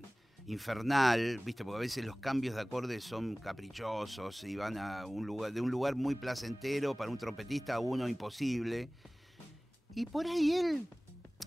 infernal, ¿viste? Porque a veces los cambios de acordes son caprichosos y van a un lugar, de un lugar muy placentero para un trompetista a uno imposible. Y por ahí él,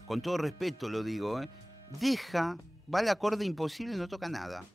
con todo respeto lo digo, ¿eh? deja, va al acorde imposible y no toca nada,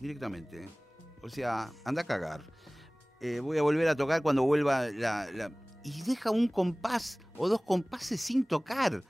directamente. ¿eh? O sea, anda a cagar. Eh, voy a volver a tocar cuando vuelva la, la- Y deja un compás o dos compases sin tocar,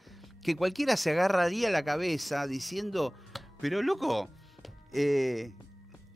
que cualquiera se agarraría la cabeza diciendo, pero loco, eh,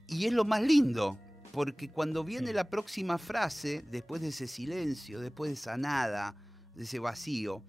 y es lo más lindo, porque cuando viene la próxima frase, después de ese silencio, después de esa nada, de ese vacío,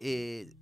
eh,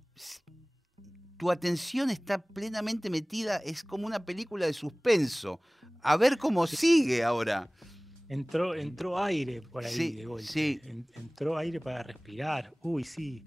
tu atención está plenamente metida, es como una película de suspenso. A ver cómo sigue ahora. Entró, entró aire por ahí Sí, de golpe. sí. En- entró aire para respirar. Uy, sí.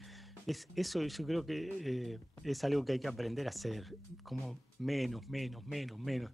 Es, eso yo creo que eh, es algo que hay que aprender a hacer. Como menos, menos, menos, menos.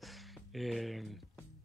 Eh,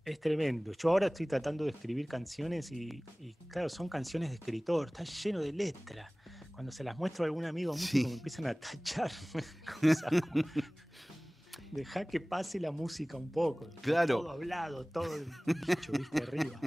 es tremendo. Yo ahora estoy tratando de escribir canciones y, y, claro, son canciones de escritor. Está lleno de letra. Cuando se las muestro a algún amigo músico Sí. me empiezan a tachar. cosas como, Deja que pase la música un poco. Claro. Todo hablado, todo el bicho, viste, arriba.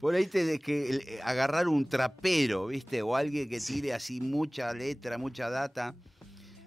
Por ahí tenés que eh, agarrar un trapero, ¿viste? O alguien que tire así mucha letra, mucha data.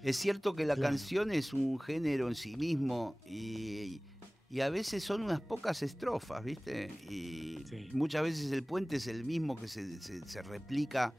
Es cierto que la Claro. canción es un género en sí mismo y, y a veces son unas pocas estrofas, ¿viste? Y Sí. muchas veces el puente es el mismo que se, se- se replica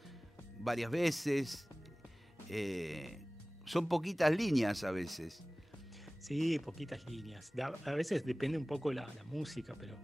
varias veces. Eh, son poquitas líneas a veces. Sí, poquitas líneas. A veces depende un poco la, la música, pero,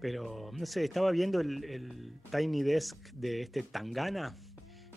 pero no sé, estaba viendo el, el Tiny Desk de este Tangana,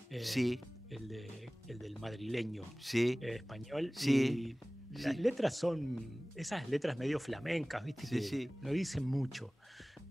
eh, Sí, el, de- el del madrileño sí, eh, español. Sí, y las sí. letras son esas letras medio flamencas, ¿viste? Sí, que sí. no dicen mucho,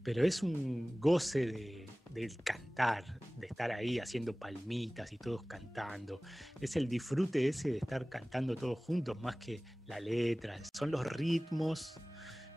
pero es un goce de, del cantar, de estar ahí haciendo palmitas y todos cantando. Es el disfrute ese de estar cantando todos juntos, más que la letra. Son los ritmos,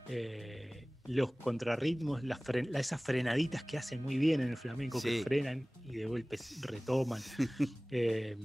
eh, los contrarritmos, las esas frenaditas que hacen muy bien en el flamenco, Sí. que frenan y de golpe retoman. Eh,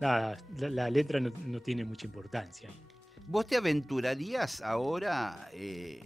nada, la, la letra no, no tiene mucha importancia. ¿Vos te aventurarías ahora eh,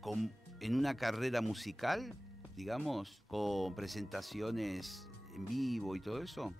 con- en una carrera musical, digamos, con presentaciones en vivo y todo eso?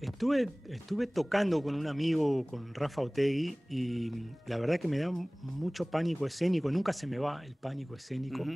Estuve, estuve tocando con un amigo, con Rafa Otegui, y la verdad que me da mucho pánico escénico. Nunca se me va el pánico escénico.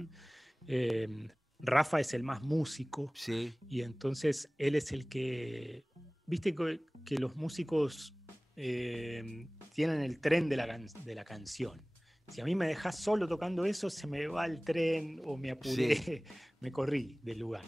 Eh, Rafa es el más músico, Sí, y entonces él es el que. Viste que, que los músicos eh, tienen el tren de la, de la canción. Si a mí me dejas solo tocando eso, se me va el tren o me apuré, me corrí del lugar.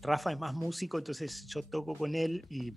Rafa es más músico, entonces yo toco con él y,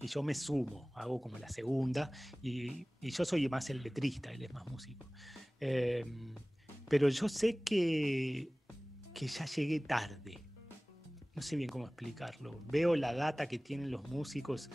y yo me sumo, hago como la segunda, y, y yo soy más el letrista, él es más músico. Eh, pero yo sé que, que ya llegué tarde. No sé bien cómo explicarlo. Veo la data que tienen los músicos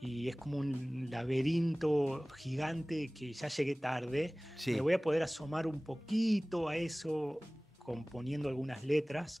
y es como un laberinto gigante que ya llegué tarde. sí. Me voy a poder asomar un poquito a eso componiendo algunas letras,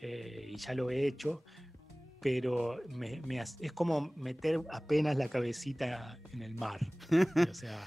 eh, y ya lo he hecho, pero me- me es como meter apenas la cabecita en el mar. o sea,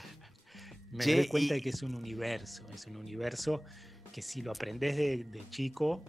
me Che, doy cuenta y- de que es un universo, es un universo que si lo aprendes de, de chico,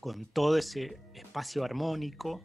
con todo ese espacio armónico,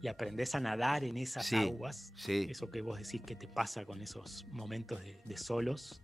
y aprendes a nadar en esas Sí, aguas, sí. eso que vos decís que te pasa con esos momentos de, de solos,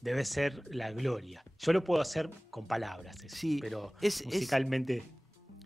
debe ser la gloria. Yo lo puedo hacer con palabras, eso, Sí, pero es- es- musicalmente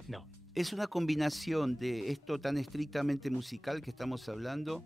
no. Es una combinación de esto tan estrictamente musical que estamos hablando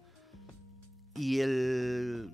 y el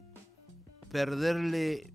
perderle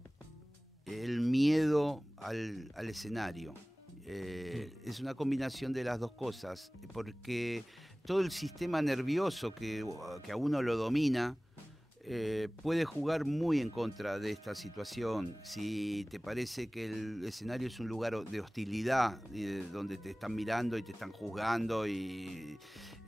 el miedo al, al escenario. Eh, Es una combinación de las dos cosas, porque todo el sistema nervioso que, que a uno lo domina eh, puede jugar muy en contra de esta situación. Si te parece que el escenario es un lugar de hostilidad, donde te están mirando y te están juzgando y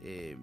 eh,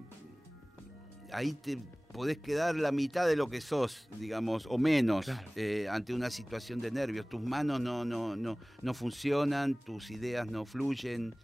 ahí te podés quedar la mitad de lo que sos, digamos, o menos, Claro. eh, ante una situación de nervios. Tus manos no, no, no, no funcionan, tus ideas no fluyen.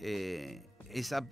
esa,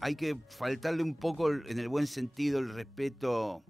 hay que faltarle un poco, en el buen sentido, el respeto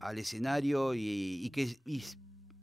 al escenario y, y que y,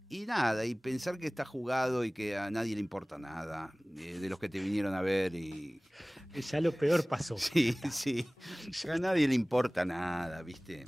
y nada, y pensar que está jugado y que a nadie le importa nada eh, de los que te vinieron a ver y Ya lo peor pasó. sí, sí, a nadie le importa nada, ¿viste?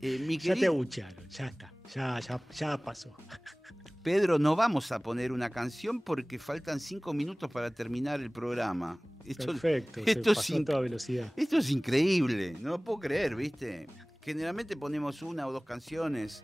Eh, mi Ya te querido abuchearon, ya está, ya, ya, ya pasó. Pedro, no vamos a poner una canción porque faltan cinco minutos para terminar el programa. Esto, Perfecto, se esto es a toda velocidad. Esto es increíble, no lo puedo creer, ¿viste? Generalmente ponemos una o dos canciones,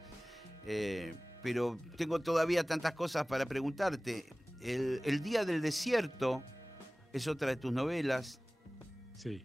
eh, pero tengo todavía tantas cosas para preguntarte. El, El Día del Desierto es otra de tus novelas. Sí.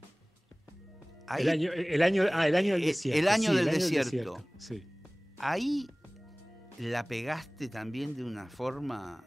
Ahí, El año, el año, ah, el año del Eh, desierto. el año sí, del desierto. Sí. ahí la pegaste también de una forma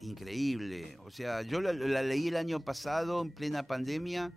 increíble. O sea, yo la, la leí el año pasado en plena pandemia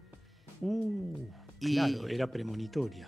Uh, y claro, era premonitoria.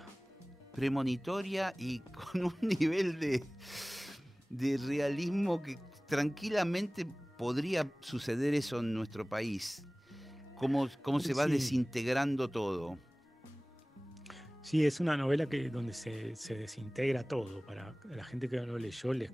premonitoria y con un nivel de, de realismo que tranquilamente podría suceder eso en nuestro país. Cómo, cómo se va Sí. desintegrando todo. Sí, es una novela que, donde se, se desintegra todo. Para la gente que no lo leyó, les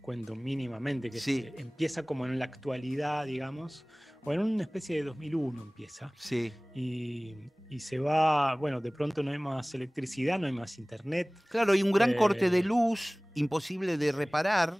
cuento mínimamente que Sí. se- empieza como en la actualidad, digamos, o en una especie de 2001 empieza. Sí. Y, y se va, bueno, de pronto no hay más electricidad, no hay más internet. Claro, y un gran corte de Eh, luz, imposible de reparar,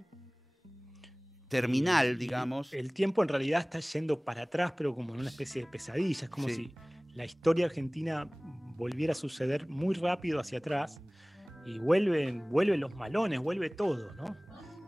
terminal, digamos. El tiempo en realidad está yendo para atrás, pero como en una especie de pesadilla. Es como Sí. si la historia argentina volviera a suceder muy rápido hacia atrás y vuelven, vuelven los malones, vuelve todo, ¿no?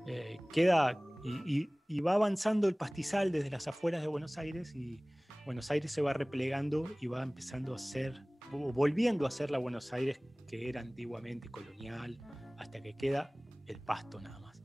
Eh, queda y, y- y va avanzando el pastizal desde las afueras de Buenos Aires y Buenos Aires se va replegando y va empezando a ser, volviendo a ser la Buenos Aires que era antiguamente colonial, hasta que queda el pasto nada más.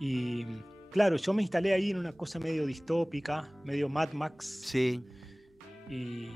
Y, claro, yo me instalé ahí en una cosa medio distópica, medio Mad Max. Sí, Y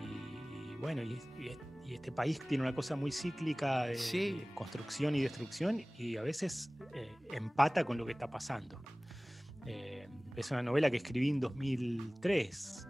bueno, y, y- y este país tiene una cosa muy cíclica de, Sí. de construcción y destrucción y a veces eh, empata con lo que está pasando. Eh, es una novela que escribí en 2003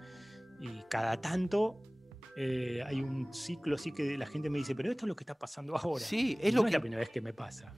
y cada tanto eh, hay un ciclo así que la gente me dice, pero esto es lo que está pasando ahora. Sí, Y es no es la primera vez que me pasa.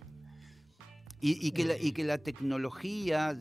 Y, y que, la, y que la tecnología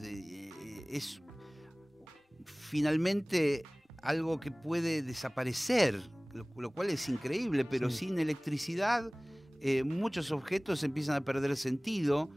es finalmente algo que puede desaparecer, lo, lo cual es increíble, pero Sí. sin electricidad eh, muchos objetos empiezan a perder sentido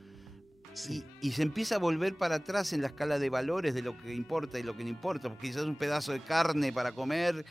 Sí. y, y se empieza a volver para atrás en la escala de valores de lo que importa y lo que no importa, porque quizás un pedazo de carne para comer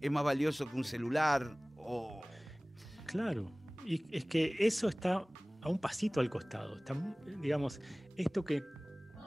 es más valioso que un celular o... Claro, y es que eso está a un pasito al costado. Está, digamos, esto que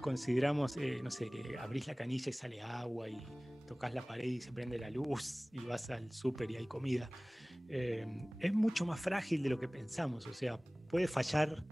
consideramos, eh, no sé, que abrís la canilla y sale agua y tocas la pared y se prende la luz y vas al súper y hay comida, eh, es mucho más frágil de lo que pensamos. O sea, puede fallar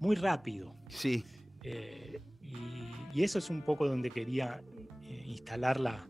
muy rápido. Sí, Eh, y, y eso es un poco donde quería eh, instalar la,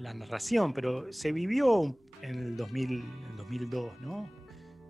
la narración, pero se vivió en el, 2000, en el 2002, ¿no?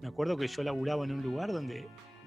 Me acuerdo que yo laburaba en un lugar donde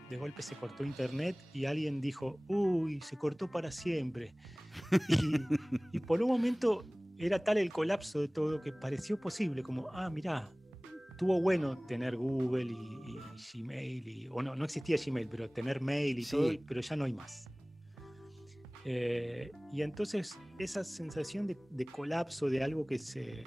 de golpe se cortó internet y alguien dijo, uy, se cortó para siempre. Y, y por un momento era tal el colapso de todo que pareció posible, como, ah, mirá, tuvo bueno tener Google y, y Gmail, y, o no, no existía Gmail, pero tener mail y Sí. todo, pero ya no hay más. Eh, y entonces esa sensación de, de colapso, de algo que se,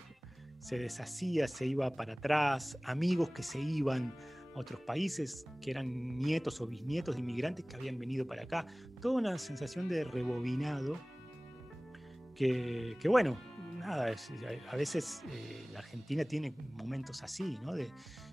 se deshacía, se iba para atrás, amigos que se iban a otros países, que eran nietos o bisnietos de inmigrantes que habían venido para acá, toda una sensación de rebobinado que, que bueno, nada, es- a- veces eh, la Argentina tiene momentos así, ¿no? De,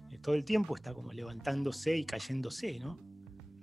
de todo el tiempo está como levantándose y cayéndose, ¿no?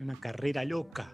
Una carrera loca.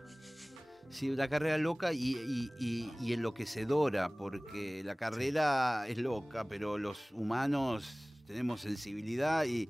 Sí, una carrera loca y, y- y- y enloquecedora, porque la carrera es loca, pero los humanos tenemos sensibilidad y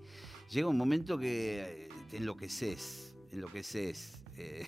llega un momento que te enloqueces, enloqueces, eh,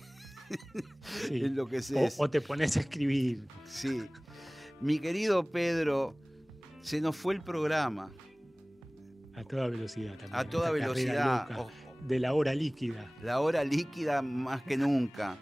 Sí. enloqueces. O, o te pones a escribir. Sí. Mi querido Pedro, se nos fue el programa A toda velocidad también. a toda velocidad. loca De la hora líquida. La hora líquida más que nunca.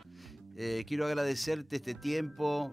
Eh, quiero agradecerte este tiempo.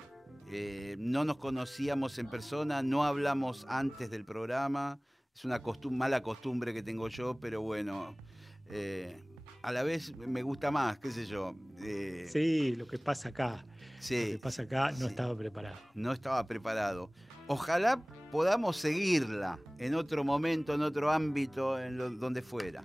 Eh, no nos conocíamos en persona, no hablamos antes del programa. Es una costum- mala costumbre que tengo yo, pero bueno, eh, a la vez me gusta más, qué sé yo. Sí, lo que pasa acá. Sí, Lo que pasa acá no sí. estaba preparado. no estaba preparado. Ojalá podamos seguirla en otro momento, en otro ámbito, en lo- donde fuera.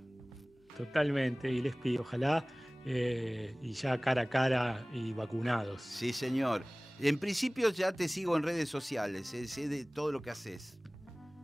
Totalmente. Y les pido, ojalá, eh, y ya cara a cara y vacunados. Sí, señor. En principio ya te sigo en redes sociales, eh, sé de todo lo que haces.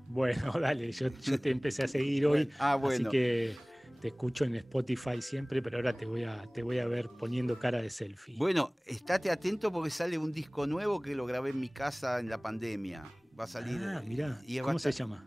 Bueno, dale, yo, yo te empecé a seguir hoy. Ah, bueno. Así que te escucho en Spotify siempre, pero ahora te voy a, te voy a ver poniendo cara de selfie. Bueno, estate atento porque sale un disco nuevo que lo grabé en mi casa en la pandemia. Va a salir. ah, eh, mirá, y ¿cómo se llama?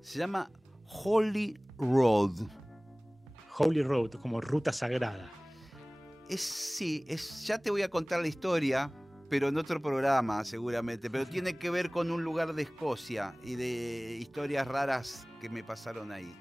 Se llama Holy Road. Holy Road, como ruta sagrada. Es, sí, es, ya te voy a contar la historia, pero en otro programa seguramente. Pero tiene que ver con un lugar de Escocia y de historias raras que me pasaron ahí.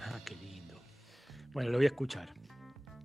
Ah, qué lindo. Bueno, lo voy a escuchar.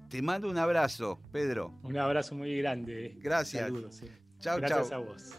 Te mando un abrazo, Pedro. Un abrazo muy grande. Gracias. Saludos. eh. Chau, Gracias chau. a vos.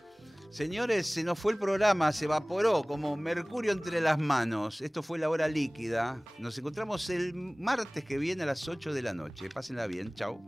Señores, se nos fue el programa, se evaporó como mercurio entre las manos. Esto fue la hora líquida. Nos encontramos el martes que viene a las 8 de la noche. Pásenla bien, chao.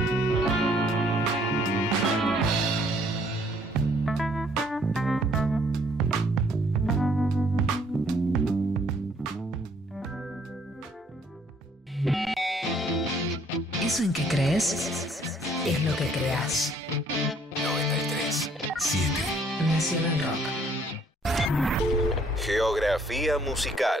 Musical.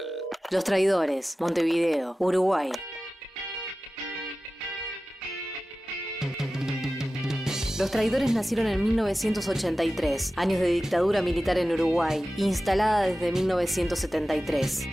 Los Traidores, Montevideo, Uruguay. Los traidores nacieron en 1983, años de dictadura militar en Uruguay, instalada desde 1973.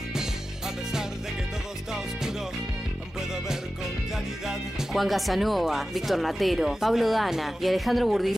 A pesar de que todo está oscuro, puedo ver con claridad. Juan Casanova, Víctor Natero, Pablo Dana y Alejandro Burdil